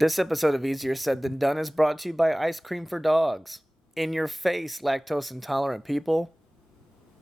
This episode of Easier Said Than Done is brought to you by Ice Cream for Dogs. In your face, lactose intolerant people.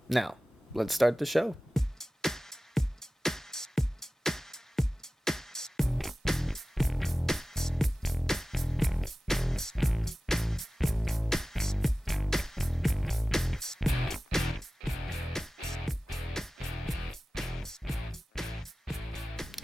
Now, let's start the show.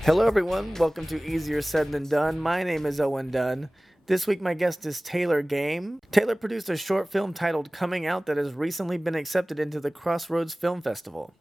Hello, everyone. Welcome to Easier Said Than Done. My name is Owen Dunn. This week, my guest is Taylor Gahm. Taylor produced a short film titled Coming Out that has recently been accepted into the Crossroads Film Festival.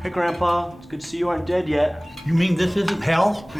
Hey, Grandpa. It's good to see you aren't dead yet. You mean this isn't hell?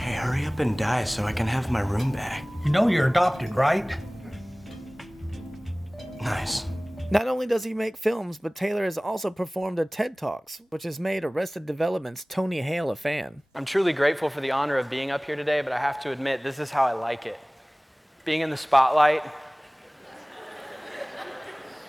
Hey, hurry up and die so I can have my room back. You know you're adopted, right? Nice. Not only does he make films, but Taylor has also performed at TED Talks, which has made Arrested Development's Tony Hale a fan. I'm truly grateful for the honor of being up here today, but I have to admit, this is how I like it. Being in the spotlight,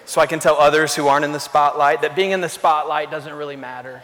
so I can tell others who aren't in the spotlight that being in the spotlight doesn't really matter.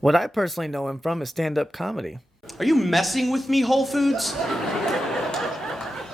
What I personally know him from is stand up comedy. Are you messing with me, Whole Foods?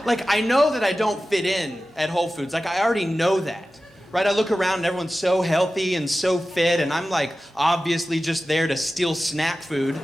Like, I know that I don't fit in at Whole Foods. Like, I already know that. Right? I look around and everyone's so healthy and so fit, and I'm like, obviously just there to steal snack food.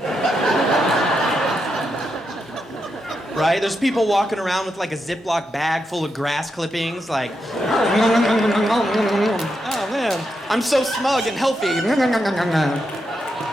right? There's people walking around with like a Ziploc bag full of grass clippings, like, oh man, I'm so smug and healthy.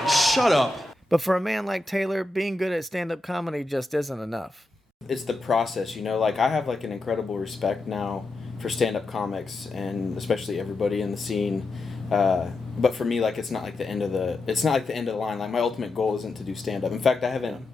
Shut up. But for a man like Taylor, being good at stand up comedy just isn't enough. It's the process you know like i have like an incredible respect now for stand-up comics and especially everybody in the scene uh, but for me like it's not like the end of the it's not like the end of the line. Like my ultimate goal isn't to do stand-up. In fact i haven't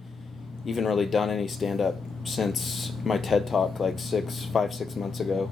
even really done any stand-up since my ted talk like six five six months ago.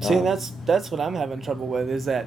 See, Um, that's that's what I'm having trouble with is that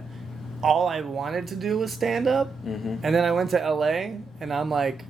all I wanted to do was stand up, Mhm. and then I went to LA, and I'm like,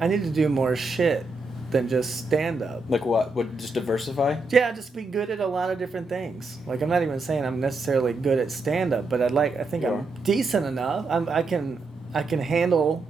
I need to do more shit than just stand up. like what would just diversify Yeah, just be good at a lot of different things. Like I'm not even saying I'm necessarily good at stand up, but I'd like I think You I'm decent enough. I'm, I can I can handle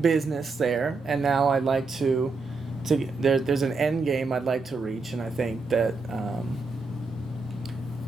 business there, and now I'd like to to there, there's an end game I'd like to reach, and I think that um,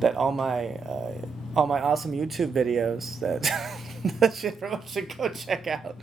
that all my uh, all my awesome YouTube videos that that everyone should go check out.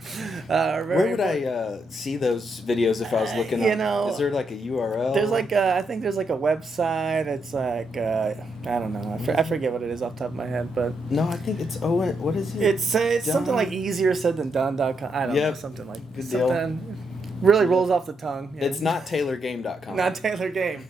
Uh, where would i uh, see those videos if i was Uh, looking you up know, is there like a url There's like a, I think there's like a website. It's like uh, I don't know. I, for, I forget what it is off the top of my head, but no i think it's owen what is it it's uh, it's something like easier said than done.com. I don't know something like Good deal. something really rolls off the tongue. you it's not taylorgahm.com not Taylor Gahm,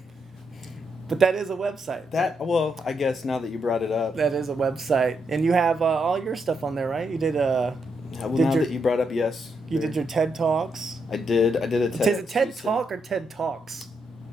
but that is a website. That well, I guess now that you brought it up, that is a website, and you have uh, all your stuff on there, right? You did uh, well, did now your- that you brought up, yes, you did your TED talks. I did. I did a TED. is it TED Talk or TED Talks?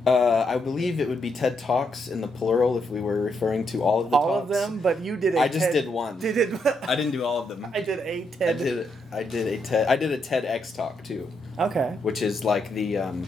Uh, I believe it would be TED Talks in the plural if we were referring to all of the all of them, but you did. A I just TED did one. Did it? I didn't do all of them. I did a TED. I did. I did a TED. I did a TEDx talk too, Okay. which is like the. Um,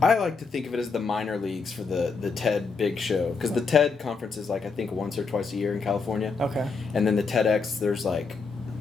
I like to think of it as the minor leagues for the the TED big show because the TED conference is like I think once or twice a year in California. Okay. And then the TEDx, there's like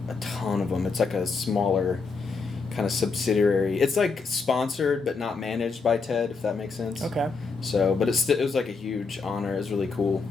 a ton of them. It's like a smaller kind of subsidiary. It's like sponsored but not managed by TED, if that makes sense. Okay. So, but it's it was like a huge honor. It was really cool.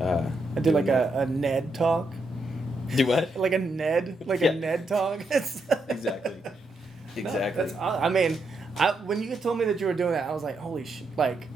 Uh, I did like that. a, a Ned talk. do what? Like a Ned, like Yeah. a Ned talk. Exactly. No, Exactly. that's I mean, I, when you told me that you were doing that, I was like, holy shit, like,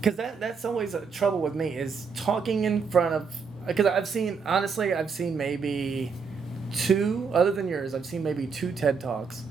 because that that's always a trouble with me is talking in front of. Because I've seen honestly, I've seen maybe two other than yours. I've seen maybe two TED talks,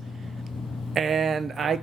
and I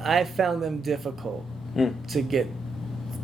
I found them difficult Mm. to get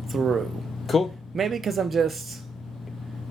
through. Cool. Maybe because I'm just.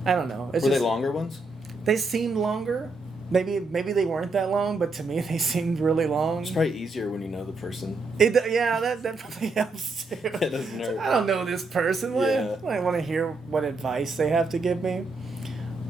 I don't know. It's Were just, they longer ones? They seemed longer. Maybe maybe they weren't that long, but to me they seemed really long. It's probably easier when you know the person. It, yeah, that, that probably helps too. It doesn't hurt. I don't know this person. Why, Yeah. I want to hear what advice they have to give me.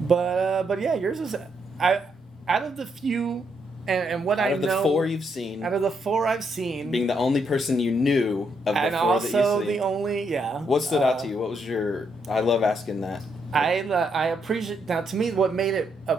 But uh, but yeah, yours is I out of the few and, and what Out I of the know four you've seen, out of the four I've seen, being the only person you knew of the and four that also you've seen. the only yeah. what stood out uh, to you? What was your? I love asking that. I uh, I appreciate now. To me, what made it uh,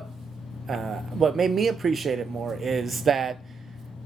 uh, what made me appreciate it more is that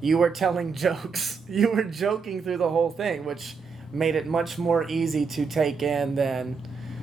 you were telling jokes. You were joking through the whole thing, which made it much more easy to take in than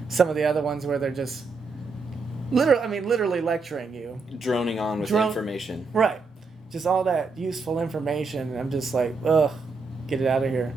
some of the other ones where they're just literally I mean literally lecturing you. Droning on with Drone- information. Right. Just all that useful information. I'm just like, ugh, get it out of here.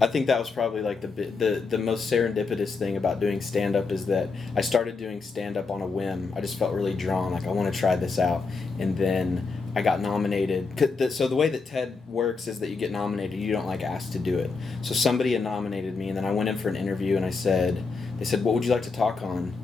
I think that was probably like the the the most serendipitous thing about doing stand up is that I started doing stand up on a whim. I just felt really drawn, like I want to try this out, and then I got nominated. So the way that TED works is that you get nominated, you don't like ask to do it. So somebody had nominated me, and then I went in for an interview, and I said, they said, what would you like to talk on?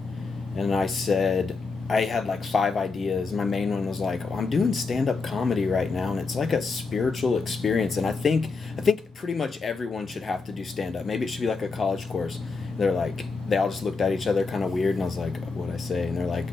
And I said, I had like five ideas. My main one was like, oh, I'm doing stand up comedy right now, and it's like a spiritual experience. And I think I think pretty much everyone should have to do stand up. Maybe it should be like a college course. They're like, they all just looked at each other kind of weird, and I was like, what I say? And they're like,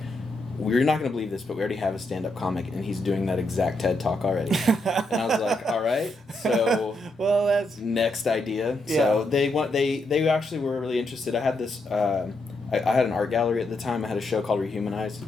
we're not gonna believe this, but we already have a stand up comic, and he's doing that exact TED talk already. and I was like, all right, so well, that's next idea. Yeah. So they want they they actually were really interested. I had this. Um, I, I had an art gallery at the time. I had a show called Rehumanize,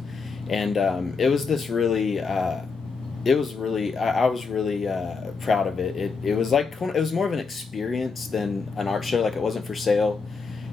and um, it was this really. Uh, it was really. I, I was really uh, proud of it. It it was like it was more of an experience than an art show. Like it wasn't for sale,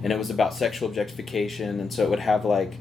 and it was about sexual objectification. And so it would have like.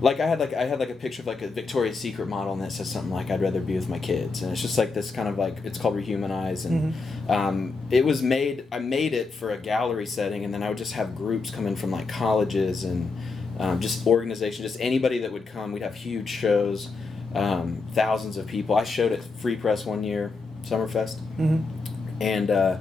Like I had like I had like a picture of like a Victoria's Secret model and that says something like I'd rather be with my kids. And it's just like this kind of like it's called rehumanize and um, it was made i made it for a gallery setting and then i would just have groups come in from like colleges and um, just organization just anybody that would come. We'd have huge shows um, thousands of people. I showed at free press one year summerfest. Mhm. and uh,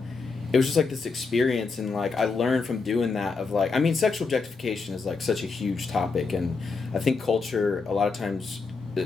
it was just like this experience and like i learned from doing that of like i mean sexual objectification is like such a huge topic and i think culture a lot of times uh,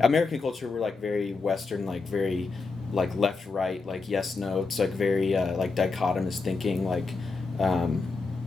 american culture we're like very western like very like left right like yes no it's like very uh, like dichotomous thinking like um,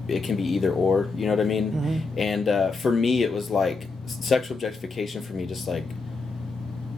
it can be either or you know what i mean Mhm. and uh, for me it was like sexual objectification for me just like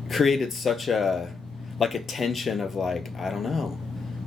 created such a like a tension of like i don't know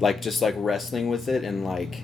like just like wrestling with it and like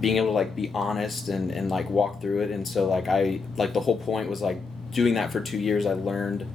being able to like be honest and and like walk through it. And so like i like the whole point was like doing that for two years i learned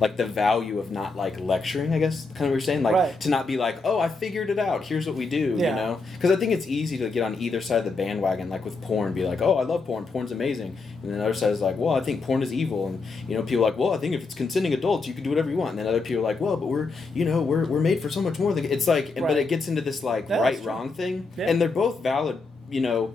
like the value of not like lecturing i guess kind of what you're saying? Like Right. to not be like oh i figured it out. Here's what we do Yeah. you know? Because i think it's easy to get on either side of the bandwagon like with porn be like oh i love porn. Porn's amazing. And then the other side is like well i think porn is evil. And you know people are like well i think if it's consenting adults you can do whatever you want. And then other people are like well but we're you know we're, we're made for so much more. Than it's like but it gets into this like That's right wrong thing. Yeah. and they're both valid you know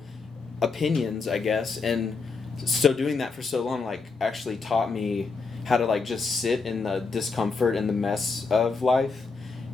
opinions i guess. And so doing that for so long like actually taught me how to like just sit in the discomfort and the mess of life.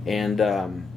And um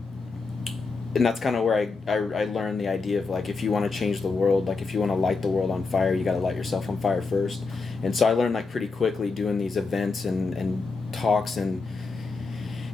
and that's kind of where I, I, I learned the idea of like if you want to change the world like if you want to light the world on fire you got to light yourself on fire first. And so i learned like pretty quickly doing these events and and talks and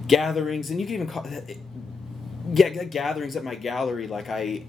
gatherings and you can even call yeah gatherings at my gallery like i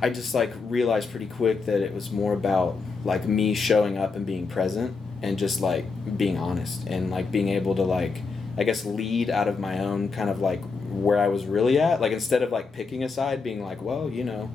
i just like realized pretty quick that it was more about like me showing up and being present and just like being honest and like being able to like i guess lead out of my own kind of like where i was really at like instead of like picking a side being like well you know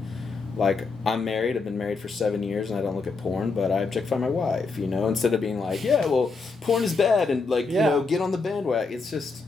like i'm married i've been married for seven years and i don't look at porn but i objectify my wife you know instead of being like yeah well porn is bad and like Yeah. you know get on the bandwagon it's just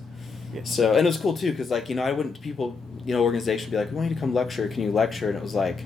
yeah. so and it was cool too because like you know I wouldn't people you know organization would be like we want you to come lecture can you lecture and it was like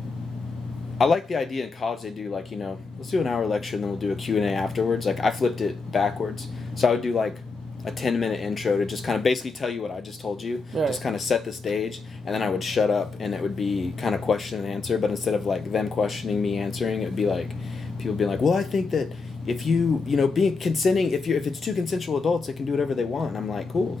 I like the idea in college they do like you know let's do an hour lecture and then we'll do a Q and A afterwards. Like I flipped it backwards. So I would do like a 10 minute intro to just kind of basically tell you what I just told you Right. just kind of set the stage and then I would shut up and it would be kind of question and answer but instead of like them questioning me answering it would be like people being like well I think that if you you know being consenting if you if it's two consensual adults they can do whatever they want. I'm like cool.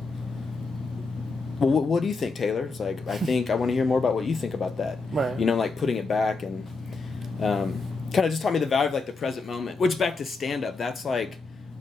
Well what, what do you think taylor? It's like i think i want to hear more about what you think about that. Right. you know like putting it back and um, kind of just taught me the value of like the present moment which back to stand up that's like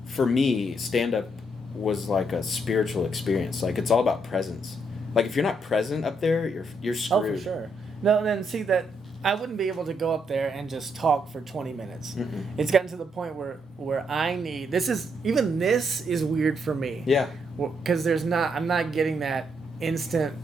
for me stand up was like a spiritual experience like it's all about presence like if you're not present up there you're you're screwed. Oh, for sure. No, then see that I wouldn't be able to go up there and just talk for 20 minutes. Mm-mm. It's gotten to the point where where I need this is even this is weird for me. yeah Because there's not I'm not getting that instant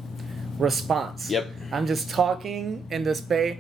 response. Yep. I'm just talking in this bay.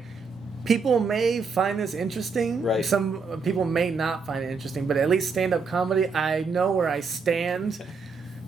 People may find this interesting. Right. Some uh, people may not find it interesting, but at least stand up comedy, I know where I stand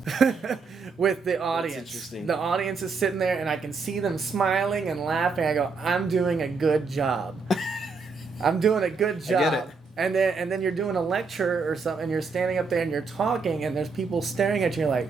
with the audience. The audience is sitting there, and I can see them smiling and laughing. I go, I'm doing a good job. I'm doing a good job. get it. And then and then you're doing a lecture or something. And you're standing up there and you're talking, and there's people staring at you like,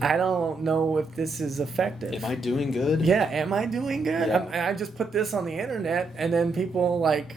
I don't know if this is effective. Am I doing good? Yeah, am I doing good? Yeah. I just put this on the internet, and then people like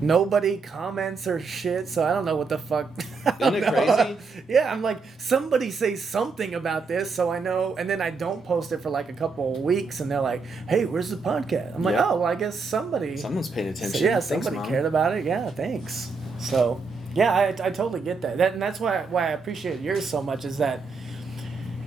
nobody comments or shit. So I don't know what the fuck. Isn't it crazy? yeah, I'm like somebody say something about this, so I know. And then I don't post it for like a couple of weeks, and they're like, "Hey, where's the podcast?" I'm like, Yeah. "Oh, well, I guess somebody." Someone's paying attention. yeah, Thanks, somebody Mom. cared about it. Yeah, thanks. So, yeah, I, I totally get that. That and that's why why I appreciate yours so much is that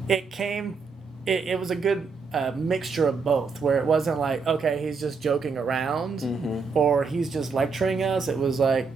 it came, it, it was a good uh, mixture of both, where it wasn't like okay, he's just joking around, Mm-hmm. or he's just lecturing us. It was like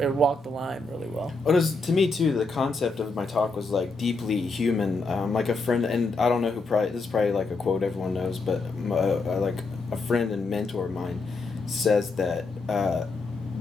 it walked the line really well. What is to me too? The concept of my talk was like deeply human. Um, like a friend, and I don't know who probably this is probably like a quote everyone knows, but uh, uh, like a friend and mentor of mine says that uh,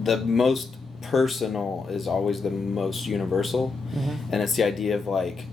the most personal is always the most universal, and it's the idea of like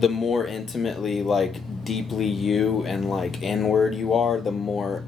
the more intimately like deeply you and like inward you are, the more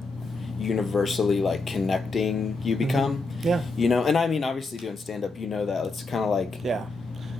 universally like connecting you become Yeah. you know and i mean obviously doing stand up you know that it's kind of like Yeah.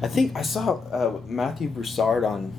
i think i saw uh, matthew broussard on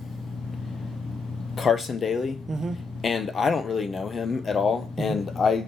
carson daly Mm-hmm. and i don't really know him at all and i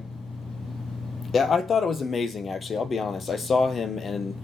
yeah i thought it was amazing actually i'll be honest i saw him and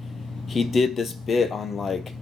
he did this bit on like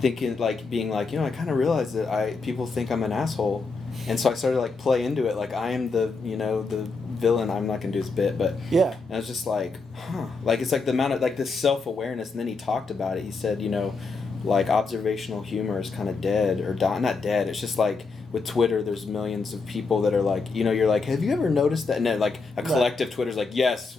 thinking like being like you know i kind of realized that i people think i'm an asshole and so i started like play into it like i am the you know the villain i'm not gonna do this bit but Yeah. and I was just like, huh. Like it's like the amount of like this self awareness. And then he talked about it. He said, you know, like observational humor is kind of dead or di- not dead. It's just like with Twitter, there's millions of people that are like, you know, you're like, have you ever noticed that? And then like a Right. collective Twitter's like, yes,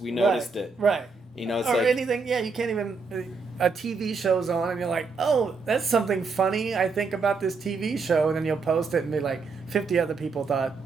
we noticed right. it. Right. You know, it's or like anything. Yeah, you can't even. Uh, A TV show's on, and you're like, "Oh, that's something funny." I think about this TV show, and then you'll post it, and be like, 50 other people thought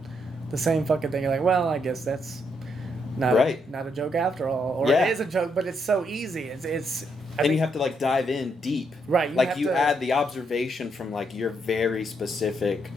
the same fucking thing. You're like, "Well, I guess that's not Right. a, not a joke after all, or Yeah. it is a joke, but it's so easy. It's it's." I and think- you have to like dive in deep. Right, you like you to- add the observation from like your very specific,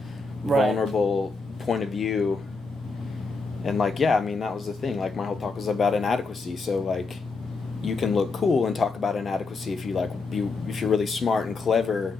Right. vulnerable point of view. And like yeah, I mean that was the thing. Like my whole talk was about inadequacy. So like, you can look cool and talk about inadequacy if you like be if you're really smart and clever.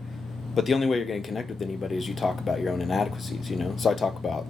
But the only way you're going to connect with anybody is you talk about your own inadequacies. You know. So I talk about,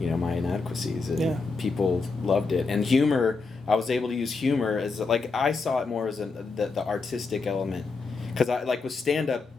you know, my inadequacies and Yeah. people loved it. And humor, I was able to use humor as like I saw it more as an, the the artistic element, because I like with stand up,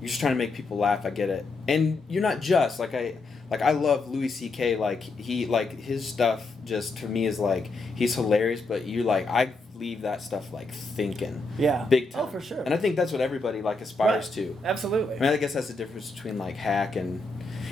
you're just trying to make people laugh. I get it, and you're not just like I like I love Louis C.K. Like he like his stuff just to me is like he's hilarious, but you like I leave that stuff like thinking yeah, big oh, time. Oh, for sure. And I think that's what everybody like aspires Right. to. Absolutely. I mean, I guess that's the difference between like hack and,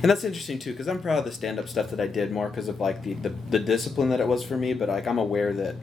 and that's interesting too because I'm proud of the stand up stuff that I did more because of like the, the the discipline that it was for me. But like I'm aware that,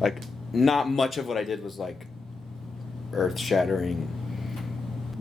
like, not much of what I did was like, earth shattering.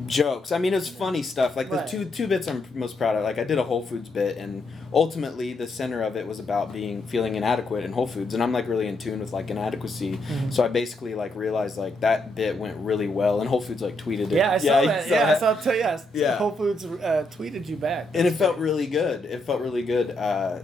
Jokes. I mean, it was funny stuff. Like Right. the two two bits I'm most proud of. Like I did a Whole Foods bit, and ultimately the center of it was about being feeling inadequate in Whole Foods, and I'm like really in tune with like inadequacy. Mm-hmm. So I basically like realized like that bit went really well, and Whole Foods like tweeted it. yeah, I saw you that. saw yeah, I that? saw. T- yeah, Yeah. Whole Foods uh, tweeted you back. and it felt really good. It felt really good, uh,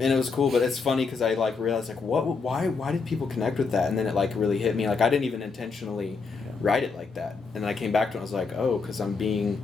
and it was cool. But it's funny because I like realized like what, why, why did people connect with that? And then it like really hit me. Like I didn't even intentionally write it like that. And then I came back to it. and I was like, oh, because I'm being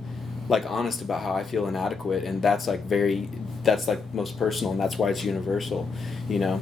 like honest about how I feel inadequate, and that's like very, that's like most personal, and that's why it's universal, you know.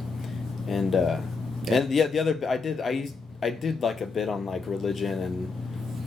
And uh, and yeah, the other I did I used, I did like a bit on like religion and.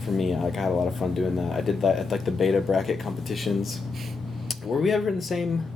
For me, like I had a lot of fun doing that. I did that at like the beta bracket competitions. Were we ever in the same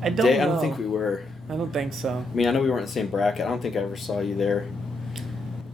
I don't day? know. I don't think we were. I don't think so. I mean, I know we weren't in the same bracket. I don't think I ever saw you there.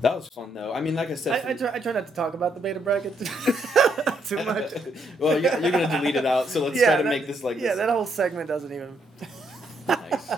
That was fun though. I mean, like I said, I, I, try, I try not to talk about the beta bracket too much. well, you're, you're gonna delete it out, so let's Yeah, try to that- make this like yeah, this. that whole segment doesn't even. Nice.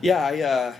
Yeah, I. uh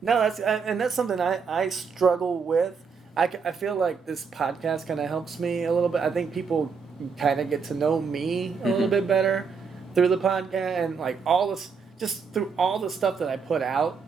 No, that's I- and that's something I, I struggle with. I, I feel like this podcast kind of helps me a little bit. I think people kind of get to know me a little Mhm. bit better through the podcast and like all this just through all the stuff that I put out.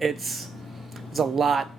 It's it's a lot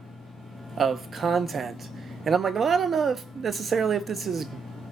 of content, and I'm like, well, I don't know if necessarily if this is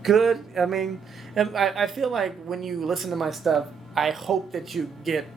good. I mean, I, I feel like when you listen to my stuff, I hope that you get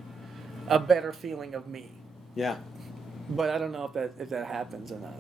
a better feeling of me. Yeah. But I don't know if that if that happens or not.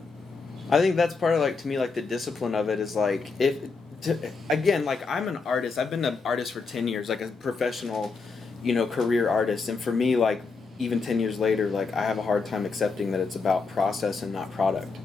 I think that's part of like to me like the discipline of it is like if to, again like I'm an artist. I've been an artist for 10 years like a professional, you know, career artist and for me like even 10 years later like I have a hard time accepting that it's about process and not product.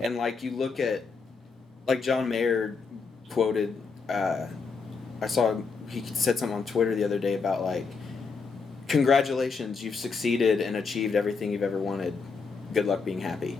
And like you look at like John Mayer quoted uh I saw he said something on Twitter the other day about like congratulations you've succeeded and achieved everything you've ever wanted. Good luck being happy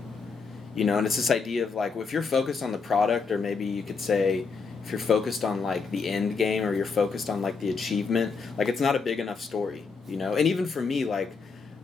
you know and it's this idea of like if you're focused on the product or maybe you could say if you're focused on like the end game or you're focused on like the achievement like it's not a big enough story you know and even for me like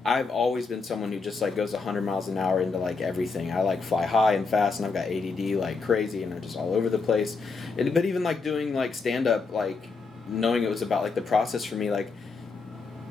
i've always been someone who just like goes 100 miles an hour into like everything. I like fly high and fast and i've got add like crazy and i'm just all over the place. And, but even like doing like stand up like knowing it was about like the process for me like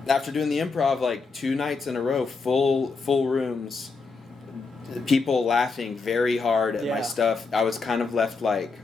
after doing the improv like two nights in a row full full rooms people laughing very hard at my stuff. I was kind of left like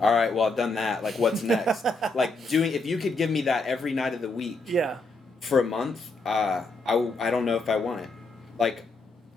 all right well i've done that. Like what's next? Like doing if you could give me that every night of the week Yeah. For a month uh, I, I don't know if i want it. Like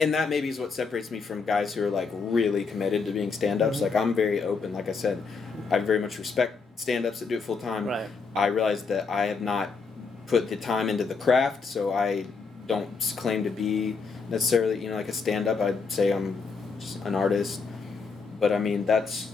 and that maybe is what separates me from guys who are like really committed to being stand-ups. Mm-hmm. like i'm very open. Like i said i very much respect stand-ups that do it full time Right. i realize that i have not put the time into the craft so i don't claim to be necessarily you know like a stand-up. I'd say i'm just an artist. But i mean that's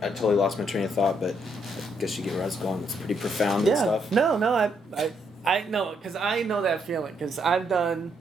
i totally lost my train of thought but i guess you get where i was going. It's pretty profound and Yeah. stuff. No, no, I, I, I know because I know that feeling because I've done,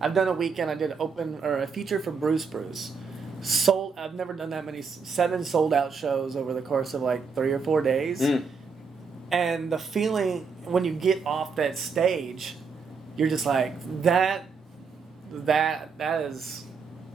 I've done a weekend. I did open or a feature for Bruce Bruce. Sold. I've never done that many seven sold out shows over the course of like three or four days. Mm. And the feeling when you get off that stage, you're just like that. That that is,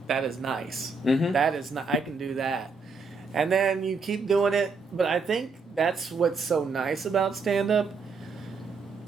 that is nice. Mhm. That is not. I can do that. And then you keep doing it, but I think that's what's so nice about stand up.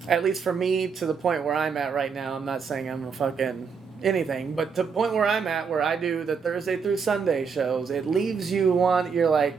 At least for me, to the point where I'm at right now, I'm not saying I'm a fucking anything, but to the point where I'm at, where I do the Thursday through Sunday shows, it leaves you want, you're like,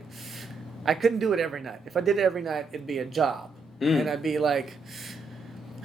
I couldn't do it every night. If I did it every night, it'd be a job. Mm. And I'd be like,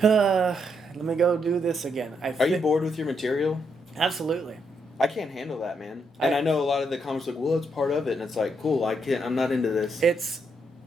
uh, let me go do this again. I Are you bored with your material? Absolutely. I can't handle that, man. And I- I, know a lot of the comics like, "Well, it's part of it," and it's like, "Cool, I can't. I'm not into this." It's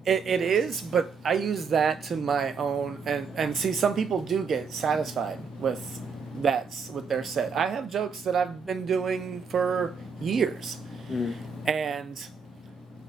it, it is, but I use that to my own and and see some people do get satisfied with that with their set. I have jokes that I've been doing for years, Mm. and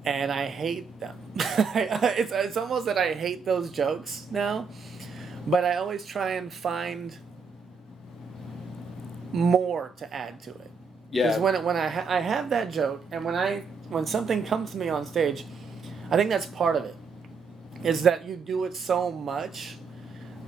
and I hate them. it's it's almost that I hate those jokes now, but I always try and find more to add to it. Yeah. Because when, it- when I, ha- I have that joke, and when I when something comes to me on stage, I think that's part of it. Is that you do it so much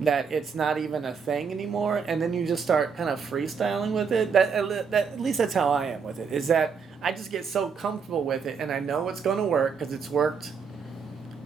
that it's not even a thing anymore, and then you just start kind of freestyling with it. That, at that at least that's how I am with it. Is that I just get so comfortable with it, and I know it's going to work because it's worked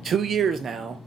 two years now,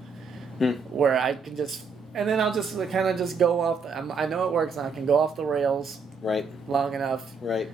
Hmm. where I can just and then I'll just kind of just go off. The, I'm, I know it works, and I can go off the rails right, long enough right.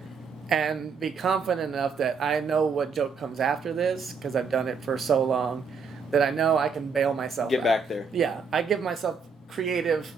And be confident enough that I know what joke comes after this because I've done it for so long that I know I can bail myself. Get out. back there. Yeah, I give myself creative,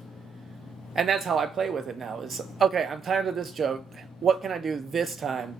and that's how I play with it now. Is okay. I'm tired of this joke. What can I do this time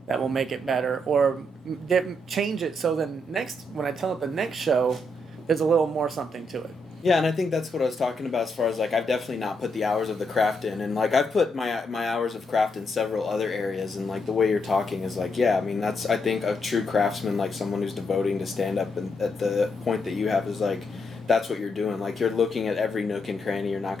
that will make it better, or get, change it so then next when I tell it the next show, there's a little more something to it. Yeah, and I think that's what I was talking about as far as like I've definitely not put the hours of the craft in, and like I've put my my hours of craft in several other areas, and like the way you're talking is like yeah, I mean that's I think a true craftsman, like someone who's devoting to stand up, and at the point that you have is like that's what you're doing. Like you're looking at every nook and cranny. You're not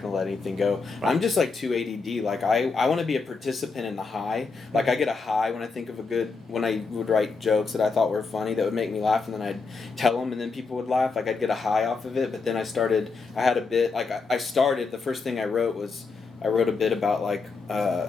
gonna let anything go. I'm just like too ADD. Like I I want to be a participant in the high. Like I get a high when I think of a good when I would write jokes that I thought were funny that would make me laugh, and then I'd tell them, and then people would laugh. Like I'd get a high off of it. But then I started. I had a bit. Like I, I started. The first thing I wrote was I wrote a bit about like uh,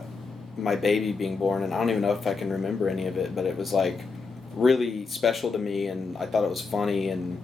my baby being born, and I don't even know if I can remember any of it, but it was like really special to me, and I thought it was funny, and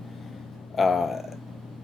uh,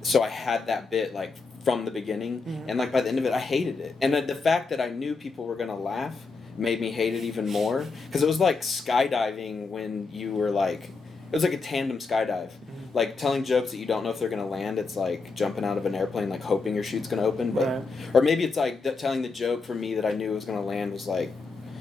so I had that bit like from the beginning, Mhm. and like by the end of it, I hated it, and the, the fact that I knew people were gonna laugh made me hate it even more because it was like skydiving when you were like it was like a tandem skydive. Mm-hmm. Like telling jokes that you don't know if they're gonna land. It's like jumping out of an airplane, like hoping your chute's gonna open. But Right. or maybe it's like th- telling the joke for me that I knew it was gonna land was like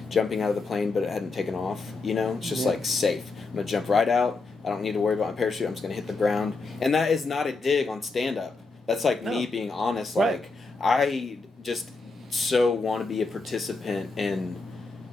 jumping out of the plane, but it hadn't taken off. You know, it's just like safe. I'm gonna jump right out. I don't need to worry about my parachute. I'm just gonna hit the ground. And that is not a dig on stand up. That's like me being honest. Right. Like I just so want to be a participant in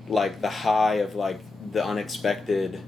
like the high of like the unexpected.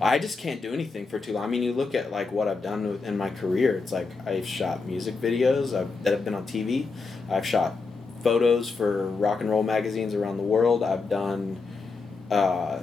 I just can't do anything for too long. I mean, you look at like what I've done with, in my career. It's like I've shot music videos I've, that have been on TV. I've shot photos for rock and roll magazines around the world. I've done, uh,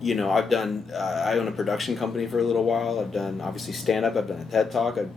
you know, I've done. Uh, I own a production company for a little while. I've done obviously stand up. I've done a TED talk. I've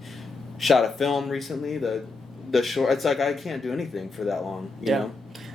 shot a film recently. The the short. It's like I can't do anything for that long. You Yeah. know.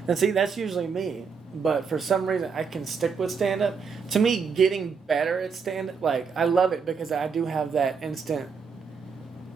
And see, that's usually me. But for some reason, I can stick with stand up. To me, getting better at stand up, like, I love it because I do have that instant,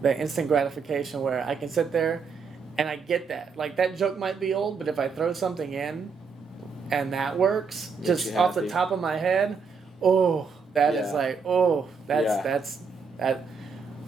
that instant gratification where I can sit there and I get that. Like, that joke might be old, but if I throw something in and that works, just off the top of my head, oh, that is Yeah. like, oh, that's, Yeah. that's, that,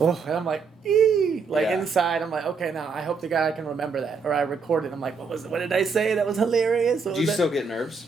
oh, and I'm like, ee, like inside, I'm like, okay, now I hope the guy I can remember that, or I record it. I'm like, what was, it? what did I say? That was hilarious. What Do you that? still get nerves?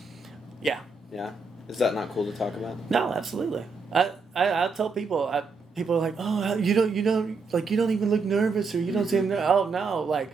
Yeah. Yeah. Is that not cool to talk about? No, absolutely. I, I, I tell people, I, people are like, oh, you don't, you don't, like, you don't even look nervous, or you don't seem, ner-" oh no, like,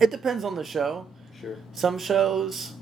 it depends on the show. Sure. Some shows,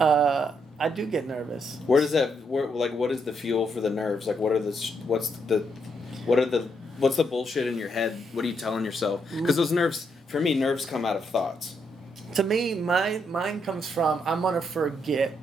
uh, I do get nervous. Where does that? Where like what is the fuel for the nerves? Like what are the what's the what are the what's the bullshit in your head? What are you telling yourself? Because those nerves, for me, nerves come out of thoughts. To me, my mine comes from I'm gonna forget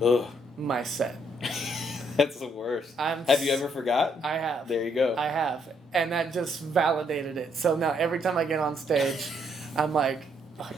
Ugh, my set. that's the worst. I'm Have you ever forgot? I have. There you go. I have, and that just validated it. So now every time I get on stage, I'm like,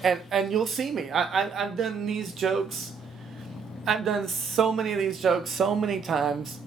and and you'll see me. I, I I've done these jokes. I've done so many of these jokes so many times,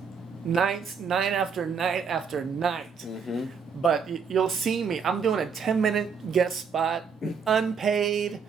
nights, night after night after night. mm-hmm. But y- you'll see me. I'm doing a ten minute guest spot, unpaid,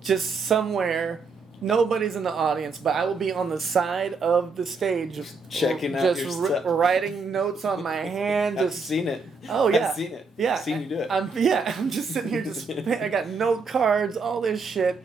just somewhere. Nobody's in the audience, but I will be on the side of the stage, just checking out just stuff. writing notes on my hand, I've just seen it. Oh yeah, I've seen it. Yeah, I've seen you do it. I'm yeah. I'm just sitting here, just I got note cards, all this shit,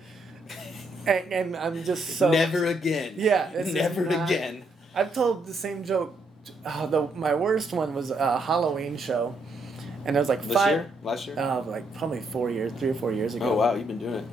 and, and I'm just so Never again. Yeah, Never not- again. I've told the same joke. Oh, the my worst one was a Halloween show, and it was like This five. year? Last year? Uh, like probably four years, three or four years ago. oh wow, you've been doing it.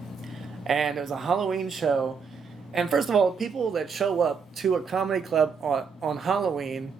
And it was a Halloween show, and first of all, people that show up to a comedy club on on Halloween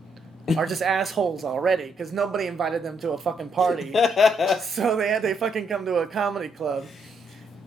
are just assholes already because nobody invited them to a fucking party. so they had to fucking come to a comedy club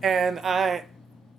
and i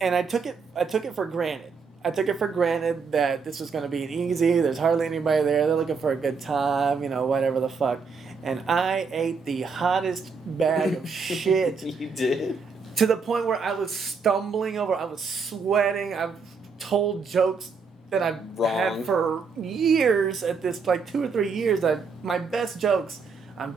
and i took it i took it for granted. I took it for granted that this was going to be easy. There's hardly anybody there. They're looking for a good time you know whatever the fuck. And i ate the hottest bag of shit. You did. to the point where i was stumbling over i was sweating. I've told jokes that i've Wrong. had for years at this like two or three years i my best jokes i'm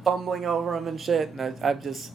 fumbling over them and shit. And I, i've just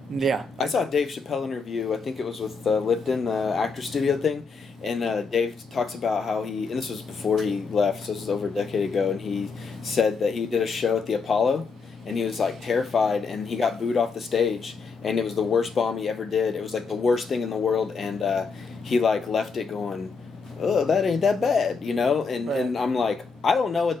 yeah I saw a Dave Chappelle interview. I think it was with uh, Lipton, the actor studio thing, and uh, Dave talks about how he. And this was before he left, so this was over a decade ago. And he said that he did a show at the Apollo, and he was like terrified, and he got booed off the stage, and it was the worst bomb he ever did. It was like the worst thing in the world, and uh, he like left it going. Oh, that ain't that bad, you know, and Right. and I'm like, I don't know what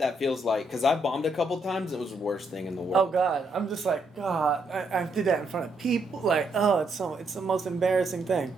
that feels like because I bombed a couple times. It was the worst thing in the world. Oh God, I'm just like God. I, I did that in front of people. Like, oh, it's so it's the most embarrassing thing.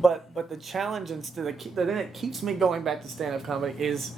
But but the challenge and st- the, key- the thing that keeps me going back to stand up comedy is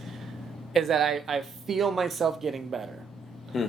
is that I, I feel myself getting better. Hmm.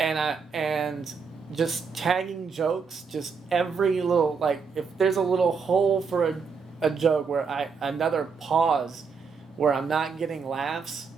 And I and just tagging jokes, just every little like if there's a little hole for a, a joke where I another pause where I'm not getting laughs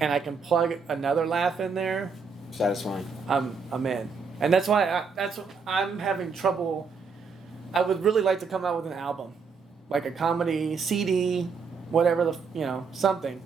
and I can plug another laugh in there, Satisfying. I'm I'm in, and that's why I, that's I'm having trouble. I would really like to come out with an album, like a comedy CD, whatever the you know something.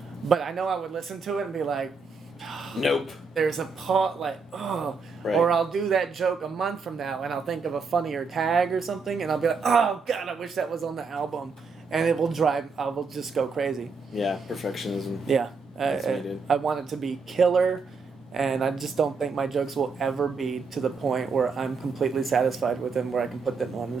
But I know I would listen to it and be like, Nope. there's a part like oh, Right. or I'll do that joke a month from now and I'll think of a funnier tag or something and I'll be like, oh god, I wish that was on the album, and it will drive. I will just go crazy. Yeah, perfectionism. Yeah, That's what I, did. I want it to be killer, and I just don't think my jokes will ever be to the point where I'm completely satisfied with them, where I can put them on the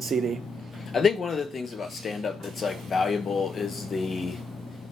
CD. I think one of the things about stand up that's like valuable is the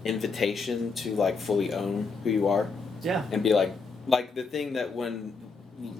invitation to like fully own who you are Yeah. and be like like the thing that when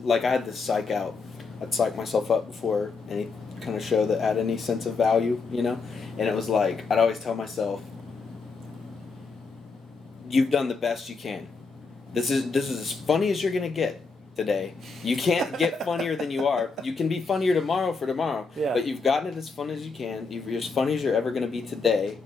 like I had to psych out I'd psych myself up before any kind of show that had any sense of value, you know? And it was like I'd always tell myself you've done the best you can. This is this is as funny as you're gonna get today. You can't get funnier than you are. You can be funnier tomorrow for tomorrow. Yeah. But you've gotten it as fun as you can. You're as funny as you're ever gonna be today.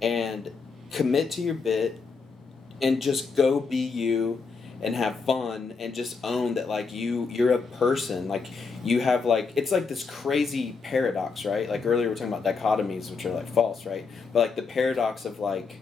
And commit to your bit and just go be you and have fun and just own that like you you're a person like you have like it's like this crazy paradox right like earlier we were talking about dichotomies which are like false right but like the paradox of like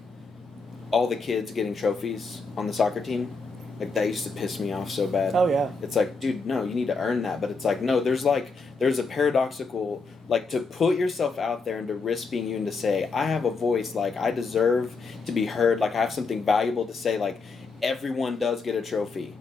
all the kids getting trophies on the soccer team like that used to piss me off so bad Oh yeah. it's like, dude, no, you need to earn that. But it's like, no, there's like, there's a paradoxical, like to put yourself out there and to risk being you and to say, I have a voice, like I deserve to be heard, like I have something valuable to say, like everyone does get a trophy.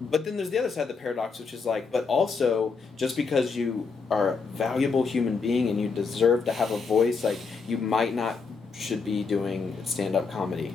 But then there's the other side of the paradox, which is like, but also just because you are a valuable human being and you deserve to have a voice, like you might not should be doing stand up comedy.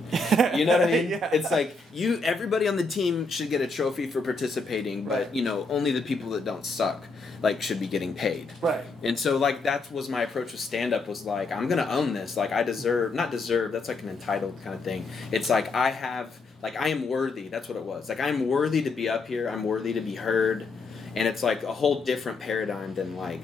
You know what I mean? Yeah. It's like you everybody on the team should get a trophy for participating, but Right. you know, only the people that don't suck like should be getting paid. Right. And so like that was my approach with stand up was like I'm going to own this. Like I deserve not deserve, that's like an entitled kind of thing. It's like I have like I am worthy. That's what it was. Like I'm worthy to be up here. I'm worthy to be heard. And it's like a whole different paradigm than like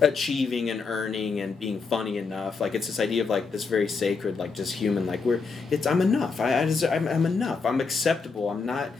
achieving and earning and being funny enough like it's this idea of like this very sacred like just human like we're it's i'm enough i, I deserve, I'm, I'm enough i'm acceptable i'm not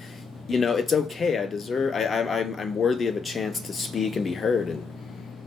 you know it's okay i deserve I, I I'm, I'm worthy of a chance to speak and be heard and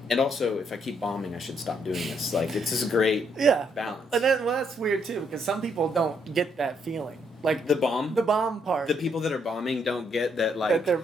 and also if i keep bombing i should stop doing this like it's this great Yeah. balance And then, well, that's weird too because some people don't get that feeling. Like the bomb the bomb part. the people that are bombing don't get that like that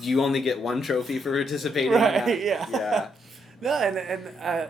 you only get one trophy for participating right. Yeah. yeah no, and and uh,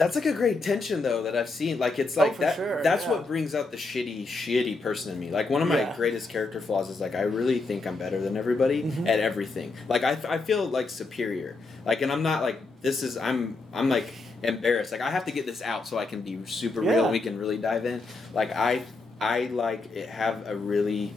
That's like a great tension though that I've seen. Like it's like Oh, that. sure, that's yeah. what brings out the shitty, shitty person in me. Like one of my Yeah. greatest character flaws is like I really think I'm better than everybody Mhm. at everything. Like I, I feel like superior. Like and I'm not like this is I'm I'm like embarrassed. Like I have to get this out so I can be super real and we can really dive in. Like I I like it have a really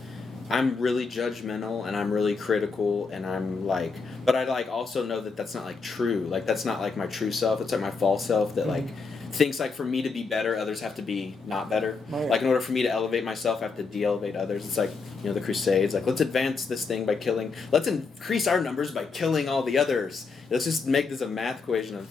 I'm really judgmental and I'm really critical and I'm like, but I like also know that that's not like true. Like that's not like my true self. It's like my false self that like mm-hmm. thinks like for me to be better, others have to be not better. Oh, right. Like in order for me to elevate myself, I have to de-elevate others. It's like you know the Crusades. Like let's advance this thing by killing. Let's increase our numbers by killing all the others. Let's just make this a math equation of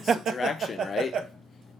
subtraction, right?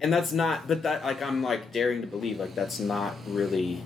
And that's not. But that like I'm like daring to believe like that's not really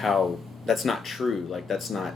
how that's not true like that's not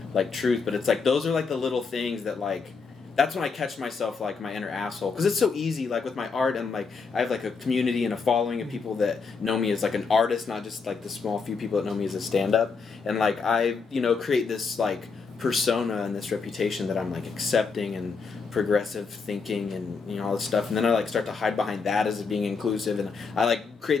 like truth but it's like those are like the little things that like that's when i catch myself like my inner asshole because it's so easy like with my art and like i have like a community and a following of people that know me as like an artist not just like the small few people that know me as a stand-up and like i you know create this like persona and this reputation that i'm like accepting and progressive thinking and you know all this stuff and then i like start to hide behind that as being inclusive and i like create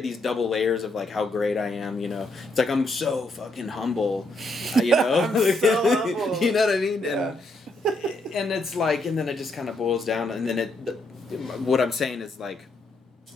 these double layers of like how great i am you know it's like i'm so fucking humble uh, you know humble. you know what i mean Yeah. and and it's like and then it just kind of boils down and then it the, what i'm saying is like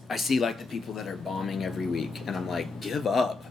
i see like the people that are bombing every week and i'm like give up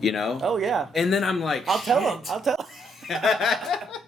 you know oh yeah. and then i'm like I'll tell them. I'll tell.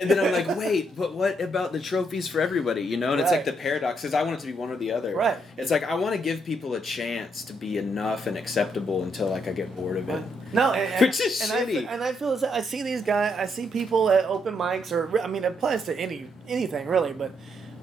and then I'm like, wait, but what about the trophies for everybody? You know, and it's like the paradox because I want it to be one or the other. Right. It's like I want to give people a chance to be enough and acceptable until like I get bored of it. No, and, Which is and I, shitty. fe- and I feel I see these guys. I see people at open mics, or I mean, it applies to any anything really. But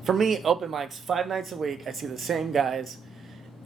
for me, open mics five nights a week. I see the same guys,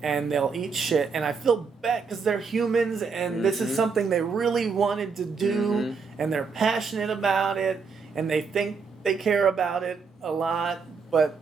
and they'll eat shit, and I feel bad because they're humans, and this Mhm. is something they really wanted to do, Mhm. and they're passionate about it, and they think they care about it a lot, but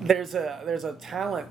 there's a there's a talent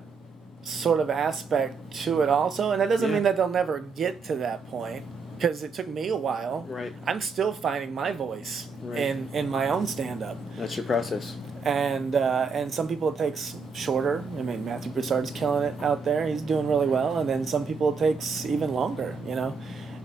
sort of aspect to it also, and that doesn't Yeah. mean that they'll never get to that point because it took me a while. Right. I'm still finding my voice Right. in in my own stand up. That's your process. And uh, and some people it takes shorter. I mean Matthew Broussard's killing it out there. He's doing really well. And then some people it takes even longer. You know,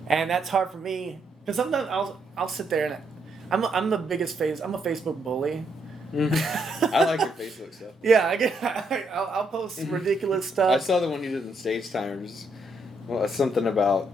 and that's hard for me because sometimes I'll I'll sit there and I'm I'm the biggest face. I'm a Facebook bully. Mm-hmm. I like your Facebook stuff. Yeah, I get. I'll, I'll post mm-hmm. ridiculous stuff. I saw the one you did in Stage Timers. Well, it's something about.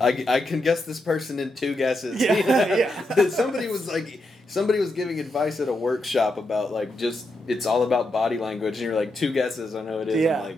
I, I can guess this person in two guesses. Yeah, You know? yeah. somebody was like, somebody was giving advice at a workshop about like just it's all about body language, and you're like two guesses. I know it is. Yeah. like,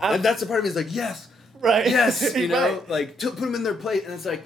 I'm- and that's the part of me is like yes, right. yes, you know, Right. like to put them in their place, and it's like,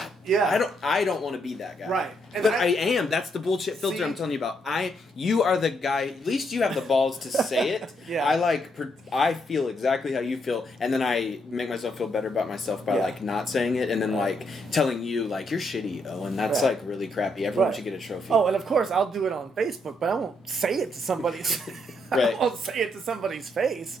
Yeah. I don't, I don't want to be that guy, Right. And but I- I, am. That's the bullshit filter See? I'm telling you about. I, you are the guy. At least you have the balls to say it. Yeah. I like, I feel exactly how you feel, and then I make myself feel better about myself by Yeah. like not saying it, and then like telling you like you're shitty, oh, and that's Right. like really crappy. Everyone Right. should get a trophy. Oh, and of course I'll do it on Facebook, but I won't say it to somebody's. Right. I won't say it to somebody's face.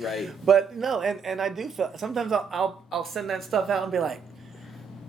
right. But no, and, and I do feel sometimes I'll, I'll I'll send that stuff out and be like,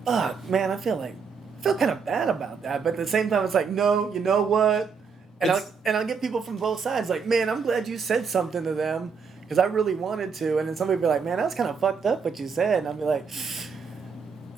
"Oh man, I feel like I feel kind of bad about that." But at the same time, it's like, no, you know what? And I'll and I'll get people from both sides like, "Man, I'm glad you said something to them because I really wanted to." And then somebody be like, "Man, that's kind of fucked up what you said," and I'll be like.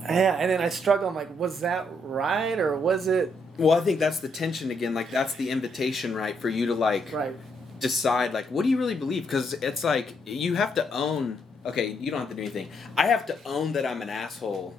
Yeah, and then I struggle. I'm like, was that right or was it Well, I think that's the tension again. Like that's the invitation, right, for you to like right? decide like what do you really believe because it's like you have to own okay you don't have to do anything i have to own that i'm an asshole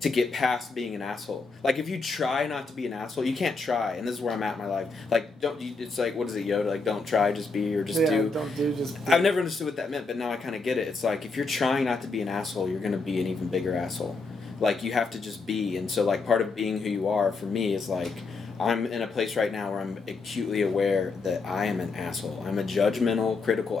to get past being an asshole. Like if you try not to be an asshole you can't try and this is where i'm at in my life. Like don't you it's like what is it yoda? Like don't try just be or just yeah, do. don't do just. i've never understood what that meant but now i kind of get it. It's like if you're trying not to be an asshole you're going to be an even bigger asshole. Like you have to just be and so like part of being who you are for me is like i'm in a place right now where i'm acutely aware that i am an asshole. I'm a judgmental critical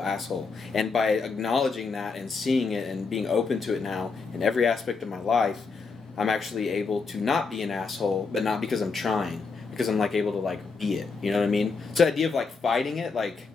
asshole. And by acknowledging that and seeing it and being open to it now in every aspect of my life i'm actually able to not be an asshole but not because i'm trying because i'm like able to like be it. You know what i mean? So the idea of like fighting it like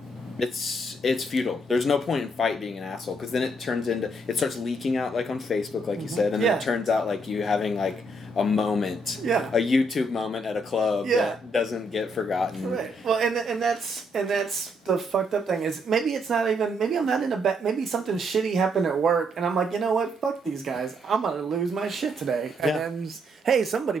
it's it's futile. There's no point in fight being an asshole because then it turns into it starts leaking out like on Facebook, like you mm-hmm. said, and then it turns out like you having like a moment, Yeah. a YouTube moment at a club Yeah. that doesn't get forgotten. Right. Well, and and that's and that's the fucked up thing is maybe it's not even maybe I'm not in a bad maybe something shitty happened at work and I'm like you know what fuck these guys I'm gonna lose my shit today and Yeah. then hey somebody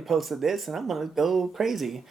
posted this and I'm gonna go crazy,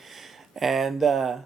and uh,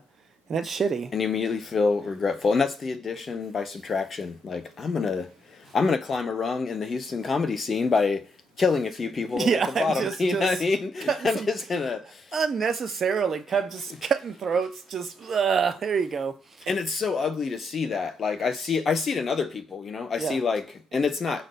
and that's shitty. And you immediately feel regretful, and that's the addition by subtraction. Like I'm gonna, I'm gonna climb a rung in the Houston comedy scene by killing a few people Yeah, at the bottom. just- you know what I mean? I'm just gonna. Unnecessarily cut just cutting throats just uh, there you go. and it's so ugly to see that like i see i see it in other people you know i see like and it's not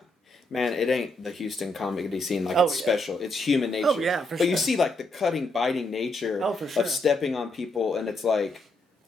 man it ain't the houston comedy scene like Oh, it's yeah. special it's human nature Oh, yeah, for but you see like the cutting biting nature Oh, sure. of stepping on people and it's like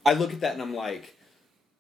i look at that and i'm like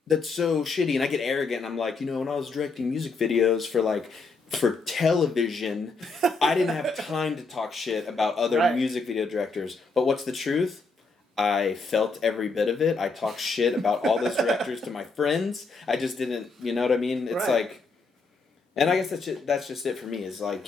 that's so shitty and i get arrogant and i'm like you know when i was directing music videos for like for television i didn't have time to talk shit about other Right. music video directors but what's the truth I felt every bit of it. I talked shit about all those directors to my friends. I just didn't, you know what I mean? It's Right. like, and I guess that's just, that's just it for me. Is like,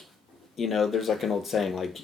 you know, there's like an old saying like,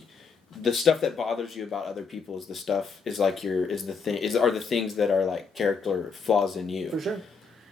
the stuff that bothers you about other people is the stuff is like your is the thing is are the things that are like character flaws in you. For sure.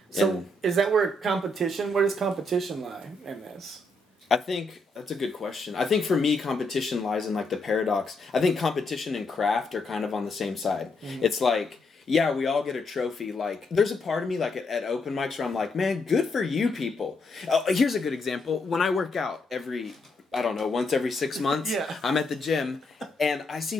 So And- is that where competition? Where does competition lie in this? I think that's a good question. I think for me, competition lies in like the paradox. I think competition and craft are kind of on the same side. Mm-hmm. It's like, yeah, we all get a trophy. Like, there's a part of me, like at, at open mics, where I'm like, man, good for you people. Oh, here's a good example. When I work out every, I don't know, once every six months, Yeah. I'm at the gym and I see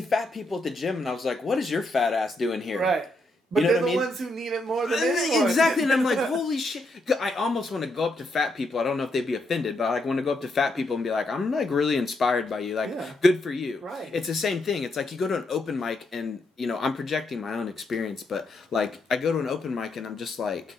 fat people at the gym, and I was like, what is your fat ass doing here? Right. But know they're I the mean? ones who need it more than anyone. Exactly, and I'm like, holy shit! I almost want to go up to fat people. I don't know if they'd be offended, but I like want to go up to fat people and be like, I'm like really inspired by you. Like, Yeah. good for you. Right. It's the same thing. It's like you go to an open mic, and you know, I'm projecting my own experience, but like I go to an open mic, and I'm just like.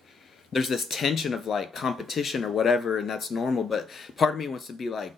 There's this tension of like competition or whatever, and that's normal. But part of me wants to be like,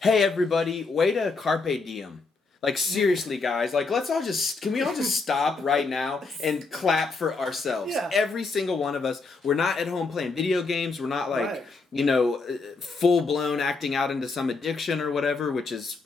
"Hey, everybody, way to carpe diem." Like seriously, guys. Like let's all just can we all just stop right now and clap for ourselves? Yeah. Every single one of us. We're not at home playing video games. We're not like Right. you know uh, full blown acting out into some addiction or whatever. Which is,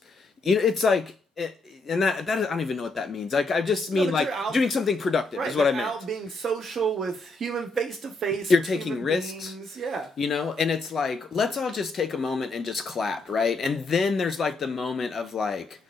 you know, it's like. It, and that that I don't even know what that means. Like I just mean but like out- doing something productive Right, is what I meant. Out being social with human face to face. You're taking risks. beings, Yeah. you know and it's like let's all just take a moment and just clap right and then there's like the moment of like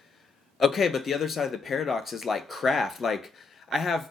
okay but the other side of the paradox is like craft. Like i have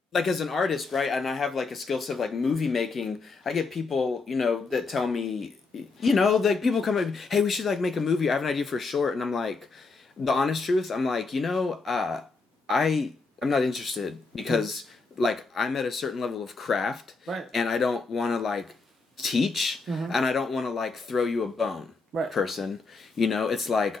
like as an artist right and i have like a skill set of like movie making i get people you know that tell me you know like people come up hey we should like make a movie. I have an idea for a short. And i'm like the honest truth i'm like you know uh i i'm not interested because like i'm at a certain level of craft Right. and i don't want to like teach and i don't want to like throw you a bone Right. person you know it's like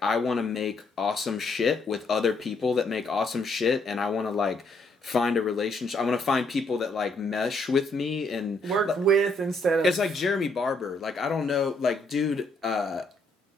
i want to make awesome shit with other people that make awesome shit and i want to like find a relationship i want to find people that like mesh with me and Work with instead of. it's like Jeremy Barber. Like I don't know, like dude, uh,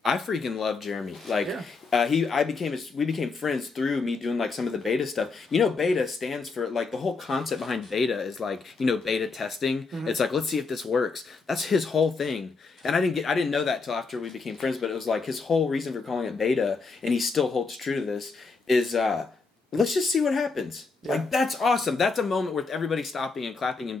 I freaking love Jeremy. Like Yeah. uh, he, I became his, we became friends through me doing like some of the beta stuff. You know, beta stands for like the whole concept behind beta is like you know beta testing. Mm-hmm. It's like let's see if this works. That's his whole thing. And I didn't get, I didn't know that till after we became friends. But it was like his whole reason for calling it beta, and he still holds true to this. Is uh, let's just see what happens. Like that's awesome. That's a moment worth everybody stopping and clapping and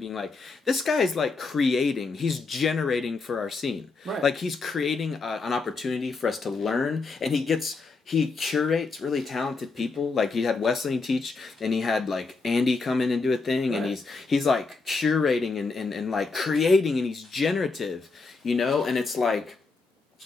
being like, this guy is like creating. He's generating for our scene. Right. Like he's creating a, an opportunity for us to learn, and he gets he curates really talented people. Like he had Wesley teach, and he had like Andy come in and do a thing, and he's he's like curating and, and and like creating, and he's generative, you know. And it's like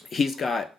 he's got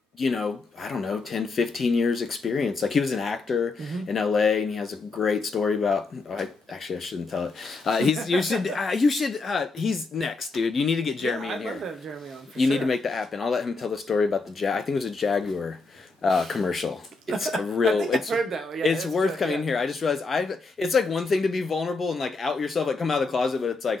you know, I don't know, 10, 15 years experience. Like he was an actor Mm-hmm. in LA and he has a great story about oh, I actually I shouldn't tell it. Uh, he's you should uh, you should uh, he's next, dude. You need to get Jeremy yeah, in here. love to have Jeremy on. You need to make that happen. I'll let him tell the story about the Jag. I think it was a Jaguar uh, commercial. It's a real. it's heard that one. Yeah, it's it's worth good, coming yeah. here. I just realized I. It's like one thing to be vulnerable and like out yourself, like come out of the closet, but it's like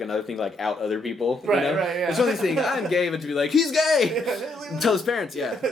another thing like out other people. you Right, know? right, yeah. It's one of these things. I'm gay, but to be like he's gay. Tell his parents, yeah.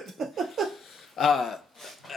Uh,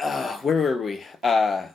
uh, where were we? Uh,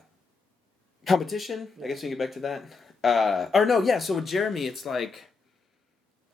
competition. I guess we can get back to that. Uh, or no, yeah. So with Jeremy, it's like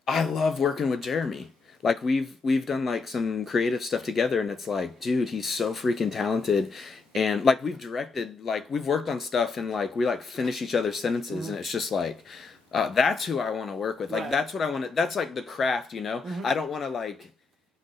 I love working with Jeremy. Like we've we've done like some creative stuff together, and it's like, dude, he's so freaking talented. And like we've directed, like we've worked on stuff, and like we like finish each other's sentences, and it's just like. Uh, that's who I want to work with. Like Right. that's what I want to. That's like the craft, you know. I don't want to like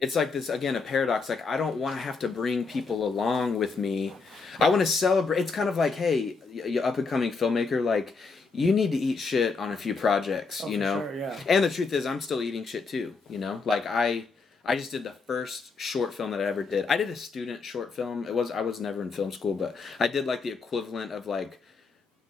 it's like this again a paradox like i don't want to have to bring people along with me i want to celebrate it's kind of like hey y- you up and coming filmmaker like you need to eat shit on a few projects Oh, you know? sure, yeah. and the truth is i'm still eating shit too you know? Like i i just did the first short film that i ever did. I did a student short film. It was i was never in film school but i did like the equivalent of like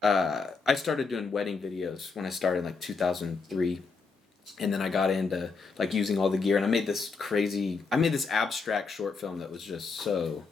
uh, I started doing wedding videos when I started in like 2003 and then I got into like using all the gear and I made this crazy I made this abstract short film that was just so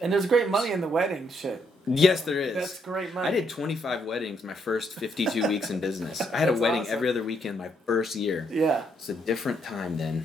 And there's great money in the wedding shit. Yes there is. That's great money. I did 25 weddings my first 52 weeks in business. I had a wedding awesome. every other weekend my first year. Yeah. It's a different time then.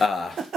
Uh,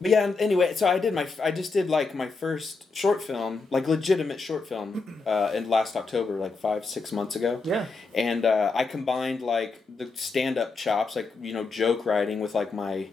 but yeah, anyway, so I did my I just did like my first short film, like legitimate short film, uh, in last October, like five six months ago. Yeah. And uh, I combined like the stand up chops, like you know joke writing, with like my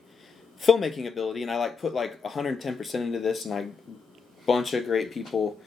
filmmaking ability, and I like put like hundred ten percent into this, and I bunch of great people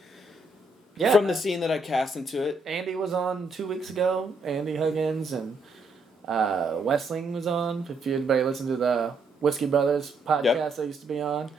Yeah. from the scene that I cast into it. Andy was on two weeks ago. Andy Huggins and uh, Westling was on. If you anybody listened to the Whiskey Brothers podcast, I used to be on.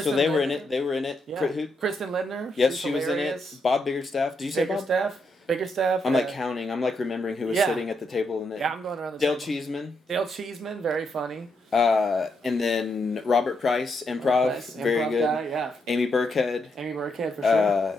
so they were in it. They were in it. Yeah. Who- Kristen Lindner. yes, she's she was in it. Bob Biggerstaff. Did you say Bigger Bob? staff. Bigger staff. I'm like uh, counting. I'm like remembering who was Yeah. sitting at the table in it. Yeah, I'm going around the Dale table. Cheeseman, Dale Cheeseman, very funny. uh, and then Robert Price, improv, Nice very improv good. Guy, yeah. Amy Burkhead, Amy Burkhead for sure. uh,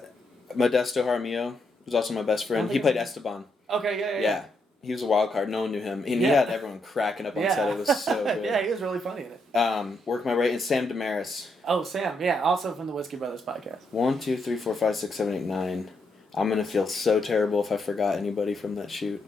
Modesto Jaramillo was also my best friend. He played Esteban. okay, yeah, yeah. Yeah, he was a wild card. No one knew him, and he had everyone cracking up on Yeah. set. It was so good. yeah, he was really funny in it. Um, work my way and Sam Damaris. Oh, Sam, yeah, also from the Whiskey Brothers podcast. One, two, three, four, five, six, seven, eight, nine. I'm gonna feel so terrible if I forgot anybody from that shoot.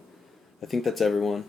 I think that's everyone.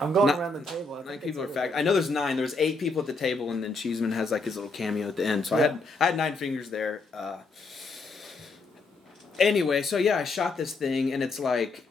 I'm going Not- around the table. I Nine think people are fact. I know there's nine. There was eight people at the table, and then Cheeseman has like his little cameo at the end. So I had I had nine fingers there. Uh, anyway, so yeah, I shot this thing, and it's like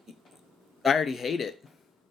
I already hate it.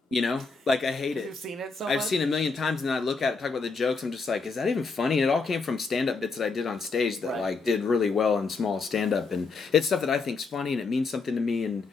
You know, like I hate it. You've seen it so I've much? seen it a million times, and then I look at it, talk about the jokes. I'm just like, is that even funny? And it all came from stand-up bits that I did on stage that Right. like did really well in small stand-up, and it's stuff that I think's funny and it means something to me, and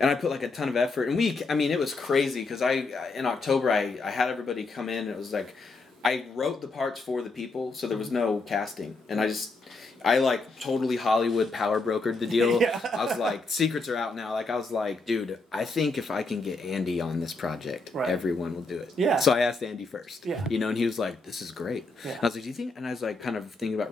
and I put like a ton of effort. And we, I mean, it was crazy because I in October I I had everybody come in, and it was like I wrote the parts for the people, so there was mm-hmm. no casting, and I just. I like totally Hollywood power brokered the deal. Yeah. I was like, secrets are out now. Like I was like, dude, I think if I can get Andy on this project, Right. everyone will do it. Yeah. So I asked Andy first. Yeah. You know, and he was like, "This is great." Yeah. And I was like, "Do you think?" And I was like, kind of thinking about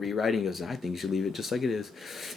rewriting. He goes, "I think you should leave it just like it is,"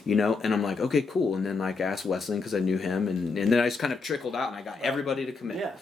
you know. And I'm like, "Okay, cool." And then like I asked Wesley because I knew him, and and then I just kind of trickled out, and I got everybody to commit. Yeah.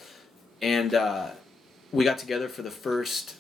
And uh, we got together for the first,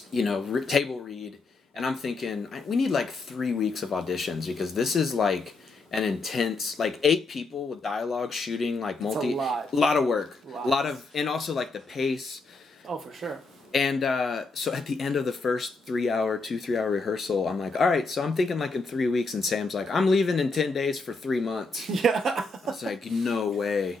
you know, re- table read, and I'm thinking I, we need like three weeks of auditions because this is like an intense like eight people with dialogue shooting like multi lot. lot of work Lots. a lot of and also like the pace Oh, for sure. and uh, so at the end of the first three hour, two, three hour rehearsal, I'm like, all right, so I'm thinking like in three weeks, and Sam's like, I'm leaving in 10 days for three months. Yeah. I was like, no way.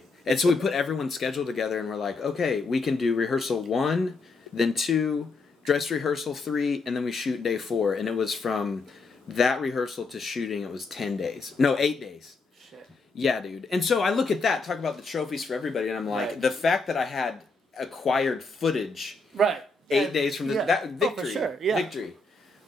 And so we put everyone's schedule together, and we're like, okay, we can do rehearsal one, then two, dress rehearsal three, and then we shoot day four. And it was from that rehearsal to shooting, it was 10 days. No, eight days. Shit. Yeah, dude. And so I look at that, talk about the trophies for everybody, and I'm like, Right. the fact that I had acquired footage Right. eight And- days from the, yeah. that Oh, for victory. sure. Yeah. Victory.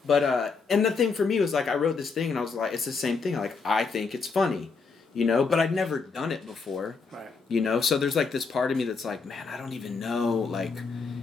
But uh and the thing for me was like I wrote this thing and I was like it's the same thing. Like I think it's funny. You know, but I'd never done it before. Right. You know, so there's like this part of me that's like, man, I don't even know like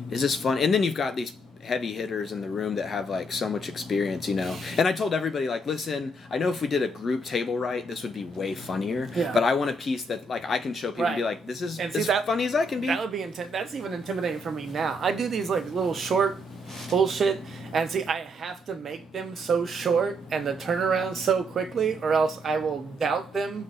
is this fun? And then you've got these heavy hitters in the room that have like so much experience, you know. And I told everybody like, listen, I know if we did a group table right, this would be way funnier. Yeah. But I want a piece that like I can show people and be like, this is And see, as that- funny as I can be. That would be intim- That's even intimidating for me now. I do these like little short bullshit, and see, I have to make them so short and the turnaround so quickly, or else I will doubt them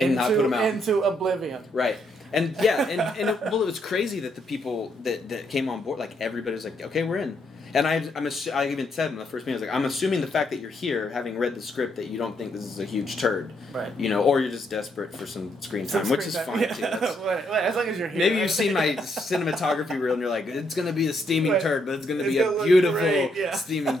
And into not put 'em out. into oblivion. Right. And yeah, and, and it, well, it was crazy that the people that, that came on board, like everybody was like, okay, we're in. And I, I'm, assu- I even said in the first meeting, I was like, I'm assuming the fact that you're here, having read the script, that you don't think this is a huge turd, Right. you know, or you're just desperate for some screen time, Some which screen is time. fine Yeah. too. That's- Well, well, as long as you're here. Maybe you've seen my cinematography reel and you're like, it's gonna be a steaming Right. turd, but it's gonna It's be gonna a look beautiful great, yeah. steaming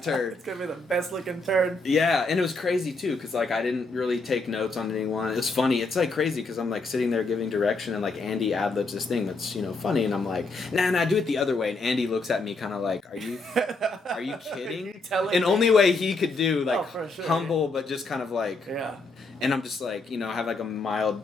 turd. It's gonna be the best looking turd. Yeah, and it was crazy too, cause like I didn't really take notes on anyone. It was funny. It's like crazy, cause I'm like sitting there giving direction, and like Andy ad libs this thing that's you know funny, and I'm like, nah, nah, do it the other way. And Andy looks at me kind of like, are you, are you kidding? you telling and me? only way he could do like Oh, sure, humble, but just kind of like, Yeah. and I'm just like, you know, I have like a mild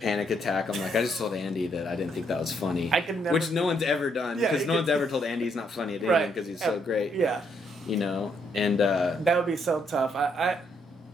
panic attack. I'm like, I just told Andy that I didn't think that was funny, I can never. which no one's ever done, because you no one's ever told Andy he's not funny at anything, right. because he's so great, Yeah. you know, and. uh That would be so tough. I, I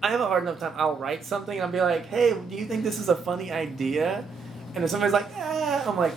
I have a hard enough time. I'll write something and I'll be like, "Hey, do you think this is a funny idea?" And if somebody's like, "Ah," I'm like,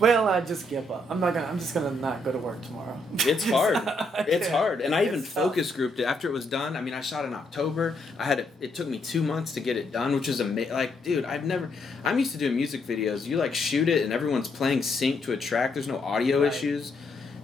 "Well, I just give up. I'm not gonna. I'm just gonna not go to work tomorrow." It's hard. It's hard. And I even focus grouped it after it was done. I mean, I shot in October. I had it. It took me two months to get it done, which is amazing. Like, dude, I've never. I'm used to doing music videos. You like shoot it, and everyone's playing sync to a track. There's no audio Right. issues.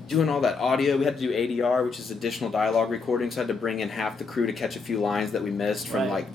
Doing all that audio, we had to do ADR, which is additional dialogue recording. So I had to bring in half the crew to catch a few lines that we missed from Right. like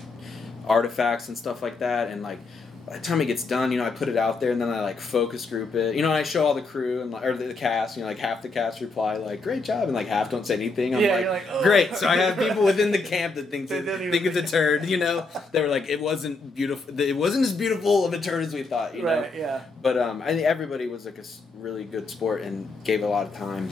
artifacts and stuff like that. And like by the time it gets done, you know, I put it out there and then I like focus group it. You know, I show all the crew and or the, the cast. You know, like half the cast reply like "Great job" and like half don't say anything. I'm Yeah, like, you're like, "Oh." "Great." So I have people within the camp that think it, think it's a turd. You know, they were like, "It wasn't beautiful. It wasn't as beautiful of a turd as we thought." You know. right. Yeah. But um, I think everybody was like a really good sport and gave a lot of time.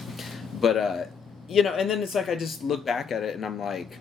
But uh, you know, and then it's like I just look back at it and I'm like,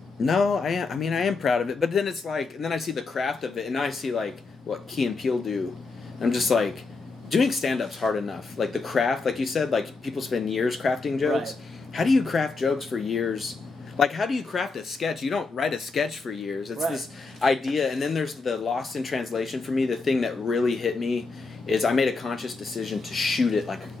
no, I am. I mean, I am proud of it. But then it's like, and then I see the craft of it, and I see like what Key and Peele do. I'm just like, doing stand up's hard enough. Like the craft, like you said, like people spend years crafting jokes. Right. How do you craft jokes for years? Like, how do you craft a sketch? You don't write a sketch for years. It's Right. this idea, and then there's the lost in translation for me. The thing that really hit me is I made a conscious decision to shoot it like a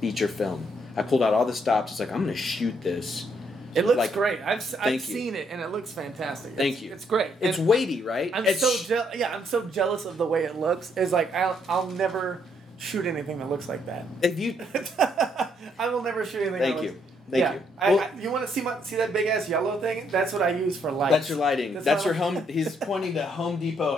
feature film. I pulled out all the stops. It's like I'm gonna shoot this. It looks Like, great. I've I've seen it and it looks fantastic. Thank It's- you. It's great. It's And weighty, right? I'm It's so je- yeah. I'm so jealous of the way it looks. It's like I'll I'll never shoot anything that looks like that. if you I will never shoot anything. Thank that you. looks- Thank yeah. you. I, Well- I, you want to see my, see that big ass yellow thing? That's what I use for lights. That's your lighting. That's, That's your home. He's pointing to Home Depot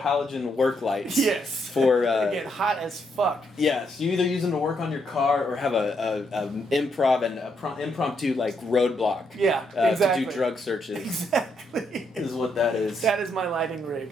halogen work lights. Yes. For They uh, get hot as fuck. yes, you either use them to work on your car or have a, a, a improv and a pro- impromptu like roadblock. Yeah, Uh, exactly. To do drug searches Exactly. is what that is. that is my lighting rig.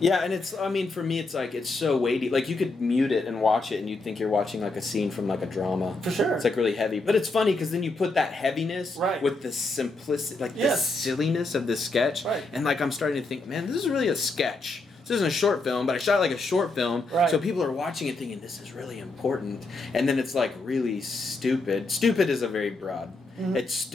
Yeah, and it's. I mean, for me, it's like it's so weighty. Like you could mute it and watch it, and you'd think you're watching like a scene from like a drama. For sure. It's like really heavy, but it's funny because then you put that heaviness Right. with the simplicity, like the silliness of the sketch, Right. and like I'm starting to think, man, this is really a sketch. This isn't a short film, but I shot like a short film, Right. so people are watching it thinking this is really important, and then it's like really stupid. Stupid is a very broad. It's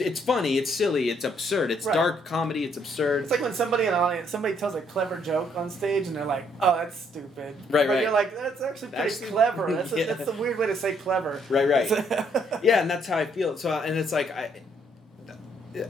it's funny, it's silly, it's absurd, it's Mm-hmm. Right. dark comedy, it's absurd. It's like when somebody in an audience, somebody tells a clever joke on stage, and they're like, "Oh, that's stupid." Right, but right. you're like, "That's actually pretty That's- clever." That's a, that's a weird way to say clever. Right, right. Yeah, and that's how I feel. So, and it's like I,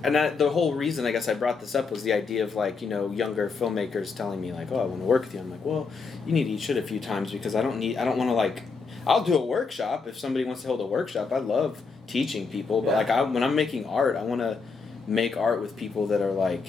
and I, the whole reason I guess I brought this up was the idea of like you know younger filmmakers telling me like, oh, I want to work with you. I'm like, well, you need to eat shit a few times because I don't need, I don't want to like, I'll do a workshop if somebody wants to hold a workshop. I love teaching people, but Yeah. like I, when I'm making art, I want to make art with people that are like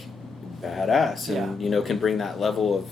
badass and Yeah. you know can bring that level of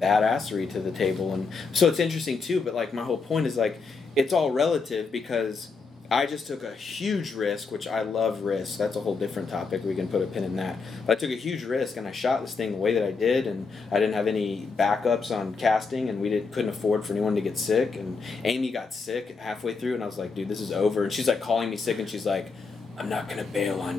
badassery to the table and so it's interesting too but like my whole point is like it's all relative because I just took a huge risk, which I love risks. That's a whole different topic. We can put a pin in that. But I took a huge risk and I shot this thing the way that I did, and I didn't have any backups on casting, and we didn't couldn't afford for anyone to get sick. And Amy got sick halfway through, and I was like, "Dude, this is over." And she's like calling me sick, and she's like, "I'm not gonna bail on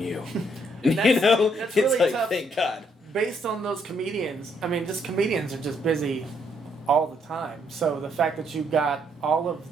you." you know, that's it's like, tough. thank God. Based on those comedians, I mean, just comedians are just busy all the time. So the fact that you got all of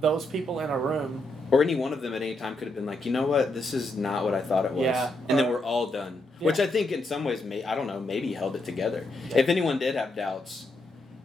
those people in a room, Or any one of them at any time could have been like, you know what, this is not what I thought it was. Yeah. And then we're all done. Yeah. Which I think in some ways, may I don't know, maybe held it together. Yeah. If anyone did have doubts,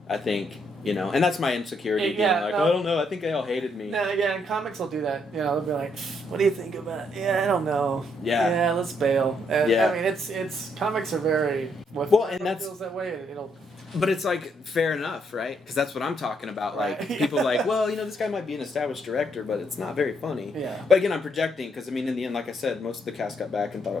I think, you know, and that's my insecurity being Yeah, like, no. I don't know, I think they all hated me. yeah again, comics will do that. You know, they'll be like, "What do you think about?" it? Yeah, I don't know. Yeah. Yeah, let's bail. And, Yeah. I mean, it's it's comics are very. Well, and that's- feels that way. It'll. But it's like fair enough, right? Because that's what I'm talking about. Like Right. people like, well, you know, this guy might be an established director, but it's not very funny. Yeah. But again, I'm projecting because I mean, in the end, like I said, most of the cast got back and thought it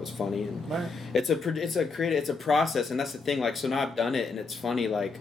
was funny, and Right. it's a it's a creative it's a process, and that's the thing. Like, so now I've done it, and it's funny. Like,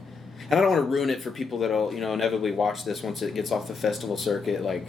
and I don't want to ruin it for people that'll you know inevitably watch this once it gets off the festival circuit. Like,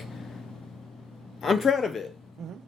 I'm proud of it.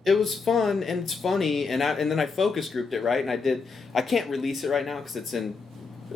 It was fun and it's funny, and I and then I focus grouped it right, and I did. I can't release it right now because it's in.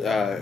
Uh,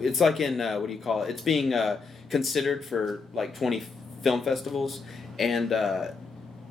it's like in uh, what do you call it? It's being uh, considered for like twenty film festivals, and uh,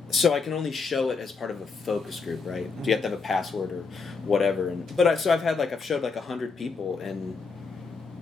so I can only show it as part of a focus group, right? So you have to have a password or whatever. And but I, so I've had like I've showed like a hundred people, and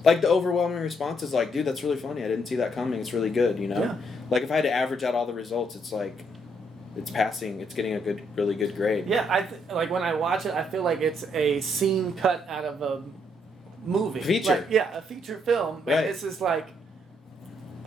like the overwhelming response is like, dude, that's really funny. I didn't see that coming. It's really good, you know. Yeah. Like if I had to average out all the results, it's like, it's passing. It's getting a good, really good grade. Yeah, I th- like when I watch it, I feel like it's a scene cut out of a movie. Feature. Like, yeah, a feature film. Right. And this is like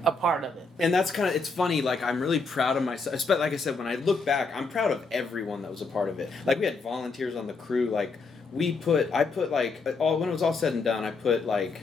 a part of it. and that's kind of it's funny like i'm really proud of myself but like i said when i look back i'm proud of everyone that was a part of it like we had volunteers on the crew like we put i put like all when it was all said and done i put like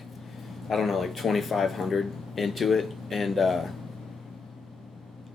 i don't know like 2500 into it and uh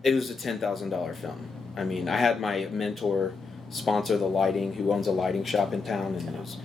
it was a $10000 film i mean i had my mentor sponsor the lighting who owns a lighting shop in town and it was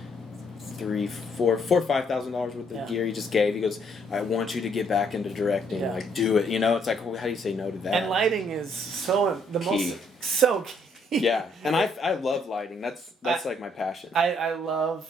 three, four, four, five thousand dollars worth of Yeah. gear he just gave. He goes, "I want you to get back into directing. Yeah. Like, do it." You know, it's like, well, how do you say no to that? And lighting is so the Key. most so key. yeah, and I, I love lighting. That's that's I- like my passion. I I love.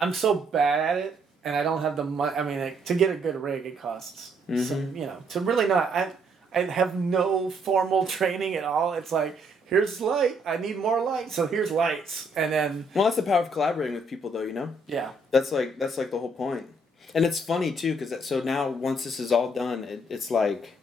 I'm so bad at it, and I don't have the money. I mean, like, to get a good rig, it costs. Mm-hmm. Some, you know, to really not. I I have no formal training at all. It's like here's light. I need more light, so here's lights, and then well, that's the power of collaborating with people, though. You know, yeah. that's like that's like the whole point. And it's funny too, because that so now once this is all done, it, it's like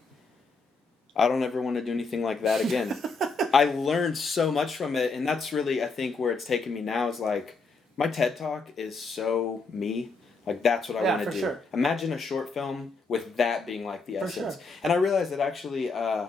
I don't ever want to do anything like that again. I learned so much from it, and that's really I think where it's taken me now is like my TED talk is so me. Like that's what I Yeah, want to do. sure. Imagine a short film with that being like the For essence. sure. And I realized that actually, uh,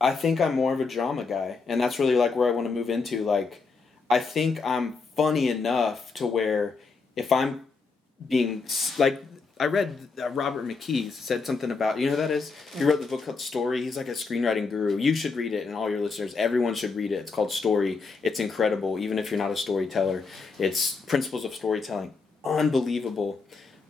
I think I'm more of a drama guy, and that's really like where I want to move into. Like, I think I'm funny enough to where if I'm being like I read Robert McKee said something about you know that is. He wrote the book called Story. He's like a screenwriting guru. You should read it, and all your listeners, everyone should read it. It's called Story. It's incredible, even if you're not a storyteller. It's principles of storytelling, unbelievable.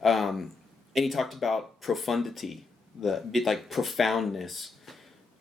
Um, and he talked about profundity, the like profoundness,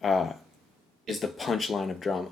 uh, is the punchline of drama,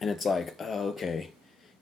and it's like, oh, okay,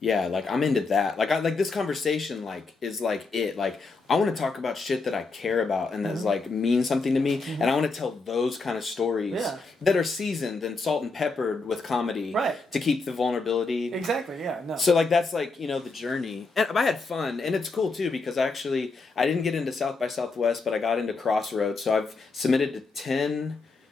yeah, like I'm into that. Like I like this conversation like is like it. Like I want to talk about shit that I care about and that's Mm-hmm. like means something to me, and I want to tell those kind of stories Yeah. that are seasoned and salt and peppered with comedy, Right. To keep the vulnerability. Exactly. Yeah. No. So like that's like you know the journey, and I had fun, and it's cool too because actually I didn't get into South by Southwest, but I got into Crossroads. So I've submitted to ten,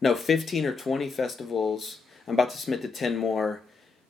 no, fifteen or twenty festivals. I'm about to submit to ten more,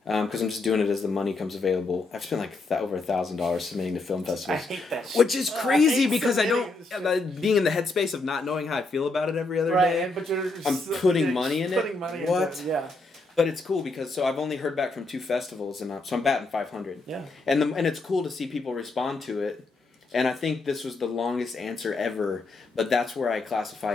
because I'm just doing it as the money comes available. I've spent like th- over a thousand dollars submitting to film festivals. I hate that. Shit. which is Oh, I crazy because I don't uh, being in the headspace of not knowing how I feel about it every other Right, day. and, but you're I'm putting you're money in it? putting Money What? Into it. Yeah. But it's cool because so I've only heard back from two festivals, and I'm, so I'm batting five hundred. Yeah. and the, and it's cool to see people respond to it and i think this was the longest answer ever but that's where i classify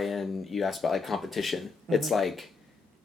in you asked about like competition. It's like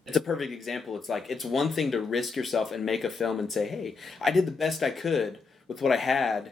it's a perfect example. It's like it's one thing to risk yourself and make a film and say hey i did the best i could with what i had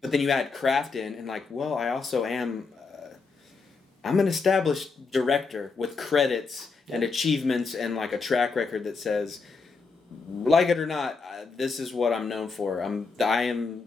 but then you add craft in and like well i also am uh, i'm an established director with credits and achievements and like a track record that says like it or not, uh, this is what I'm known for. I'm I am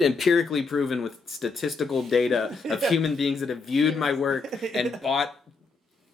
empirically proven with statistical data of human beings that have viewed my work and bought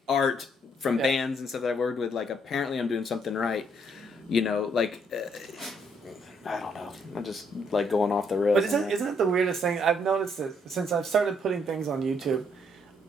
art from Yeah. bands and stuff that I've worked with. Like apparently I'm doing something right. You know, like uh, I don't know. I'm just like going off the rails. But isn't that. isn't it the weirdest thing? I've noticed it since I've started putting things on YouTube.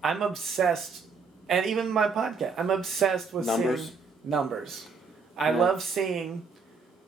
I'm obsessed, and even my podcast. I'm obsessed with Numbers? seeing numbers. I Yeah. love seeing,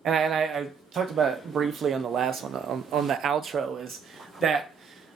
and I, and I, I talked about it briefly on the last one on, on the outro. Is that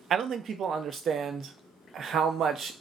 I don't think people understand how much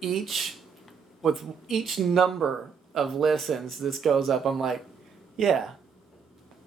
each with each number of listens this goes up. I'm like, yeah,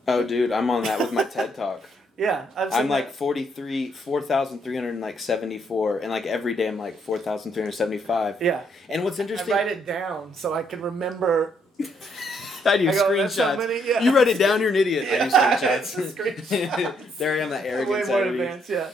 oh, dude, I'm on that with my TED talk. yeah. Seen I'm like that. 43, 4,374, and like every day I'm like 4,375. yeah. And what's interesting. I write it down so I can remember. I do I go, "That's how screenshots. many?" Yeah. You write it down, you're an idiot. I do Yeah, screenshots. it's a screenshot. there I am, that arrogant Way more out of me. advanced, yeah.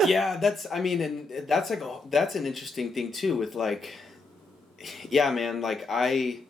yeah, that's. I mean, and that's like a, that's an interesting thing too. With like, yeah, man. Like I,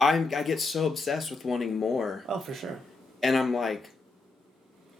I'm I get so obsessed with wanting more, Oh, for sure. and I'm like.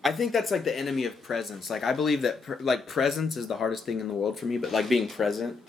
I think that's like the enemy of presence. Like I believe that pr- like presence is the hardest thing in the world for me, but like being present,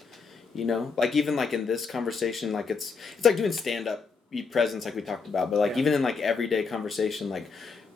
you know, like even like in this conversation, like it's it's like doing stand up presence like we talked about, but like Yeah. even in like everyday conversation, like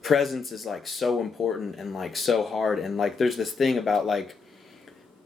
presence is like so important and like so hard and like there's this thing about like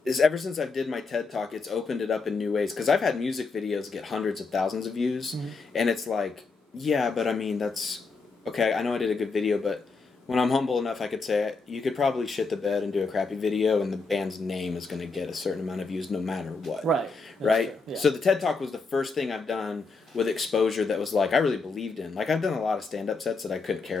is ever since I did my TED talk, it's opened it up in new ways because I've had music videos get hundreds of thousands of views, mm-hmm. and it's like, yeah, but I mean that's okay. I know I did a good video, but when I'm humble enough, I could say you could probably shit the bed and do a crappy video, and the band's name is going to get a certain amount of views no matter what. Right. That's Right. yeah. So the TED Talk was the first thing I've done with exposure that was like I really believed in. Like I've done a lot of stand up sets that I couldn't care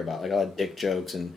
about, like a lot of dick jokes and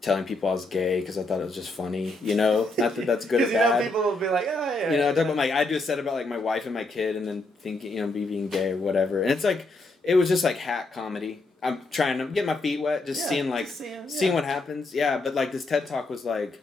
telling people I was gay because I thought it was just funny. You know, not that that's good or Because you know bad. people will be like, oh yeah. You know, I talk about like I do a set about like my wife and my kid, and then thinking you know me being gay or whatever, and it's like it was just like hack comedy. I'm trying to get my feet wet, just Yeah, seeing like just seeing- seeing what happens. Yeah, but like this TED talk was like,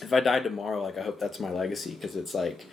if I die tomorrow, like I hope that's my legacy because it's like,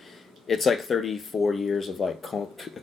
it's like thirty four years of like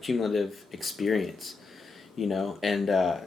cumulative experience, you know, and. uh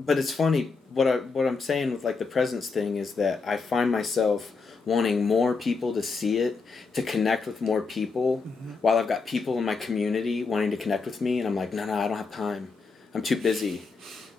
but it's funny what I what I'm saying with like the presence thing is that I find myself wanting more people to see it, to connect with more people, while I've got people in my community wanting to connect with me, and I'm like, no, no, I don't have time. I'm too busy.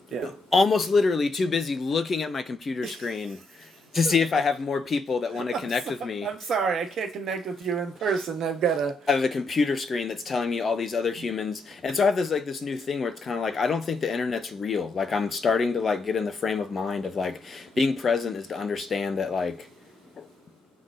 Yeah. Almost literally too busy looking at my computer screen to see if I have more people that want to connect with me. I'm sorry, I can't connect with you in person. I've got a I have a computer screen that's telling me all these other humans, and so I have this like this new thing where it's kind of like I don't think the internet's real. Like I'm starting to like get in the frame of mind of like being present is to understand that like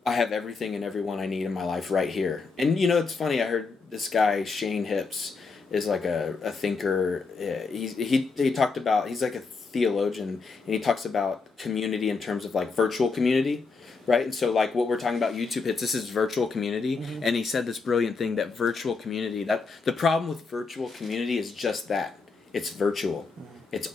I have everything and everyone I need in my life right here. And you know, it's funny. I heard this guy Shane Hipps is like a, a thinker. He's he he talked about he's like a theologian, and he talks about community in terms of like virtual community, right? And so like what we're talking about YouTube hits, this is virtual community, Mm-hmm. and he said this brilliant thing that virtual community that the problem with virtual community is just that it's virtual, it's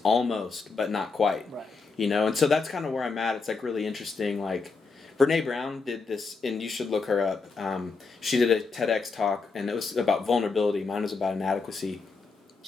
almost but not quite, Right. you know. And so that's kind of where I'm at. It's like really interesting, like. Brene Brown did this, and you should look her up. Um, she did a TEDx talk, and it was about vulnerability. Mine was about inadequacy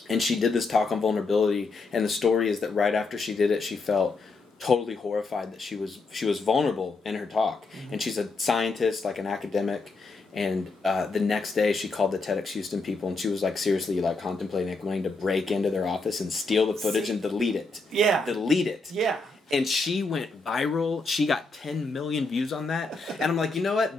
and she did this talk on vulnerability and the story is that right after she did it she felt totally horrified that she was she was vulnerable in her talk and she's a scientist like an academic and uh, the next day she called the TEDx Houston people and she was like seriously like contemplating like wanting to break into their office and steal the footage and delete it Yeah. delete it Yeah. And she went viral. She got 10 million views on that. And I'm like, you know what?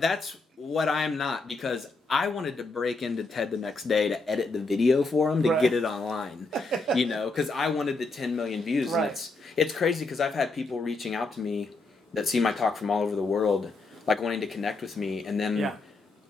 That's what I'm not because I wanted to break into Ted the next day to edit the video for him to Right. get it online, you know, because I wanted the 10 million views. Right. And it's, it's crazy because I've had people reaching out to me that see my talk from all over the world, like wanting to connect with me. And then Yeah.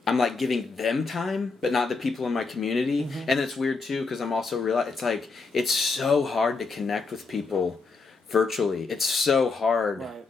I'm like giving them time, but not the people in my community. Mm-hmm. And it's weird too because I'm also real. It's like it's so hard to connect with people virtually. It's so hard Right.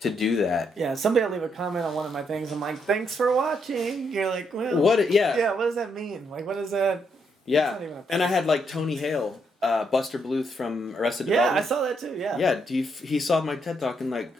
to do that. Yeah, somebody will leave a comment on one of my things. I'm like, thanks for watching. You're like, well, What? Yeah, Yeah, what does that mean? Like, what is that? yeah. a And I had like Tony Hale, uh, Buster Bluth from Arrested Yeah, Development. Yeah, I saw that too. Yeah. Yeah, do you, f- he saw my TED talk and like,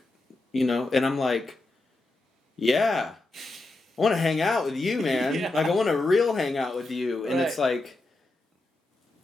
you know, and I'm like, yeah, I want to hang out with you, man. Yeah. Like I want to real hang out with you, and it's like,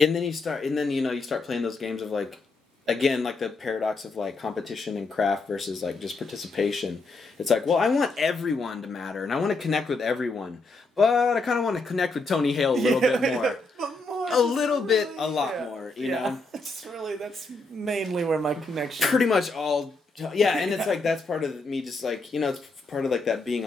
and then you start, and then you know you start playing those games of like, again like the paradox of like competition and craft versus like just participation. It's like, well, I want everyone to matter, and I want to connect with everyone, but I kind of want to connect with Tony Hale a little bit more. More, A little bit, a lot yeah. more, you yeah. know? It's really that's mainly where my connection. pretty much all yeah and it's like that's part of me just like you know it's part of like that being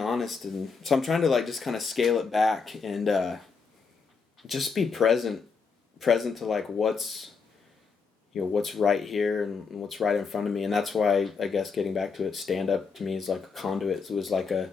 honest and so i'm trying to like just kind of scale it back and uh just be present present to like what's you know what's right here and what's right in front of me. And that's why i guess getting back to it stand up to me is like a conduit. It was like a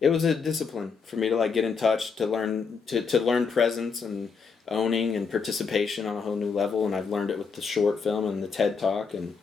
it was a discipline for me to like get in touch to learn to, to learn presence and owning and participation on a whole new level. And i've learned it with the short film and the ted talk and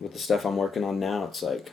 with the stuff i'm working on now. It's like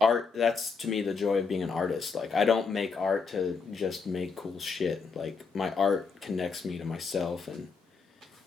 art that's to me the joy of being an artist. Like i don't make art to just make cool shit. Like my art connects me to myself and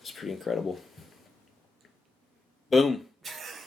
it's pretty incredible boom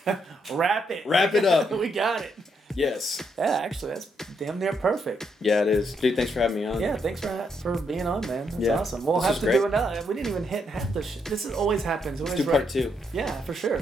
Wrap it. Wrap it up. we got it. yes Yeah, actually, that's damn near perfect. yeah it is dude thanks for having me on Yeah, thanks for for being on, man. That's Yeah. awesome. We'll This have to great. do another. We didn't even hit half the. Sh- this is always happens. Always do right. part two Yeah, for sure.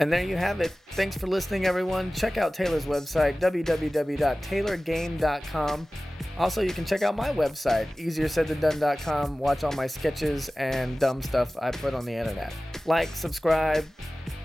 And there you have it. Thanks for listening, everyone. Check out Taylor's website, www.taylorgahm.com. Also, you can check out my website, easiersaidthandone.com. Watch all my sketches and dumb stuff I put on the internet. Like, subscribe,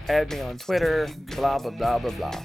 add me on Twitter, blah, blah, blah, blah, blah.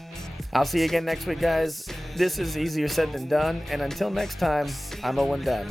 I'll see you again next week, guys. This is Easier Said Than Done. And until next time, I'm Owen Dunn.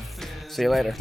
See you later.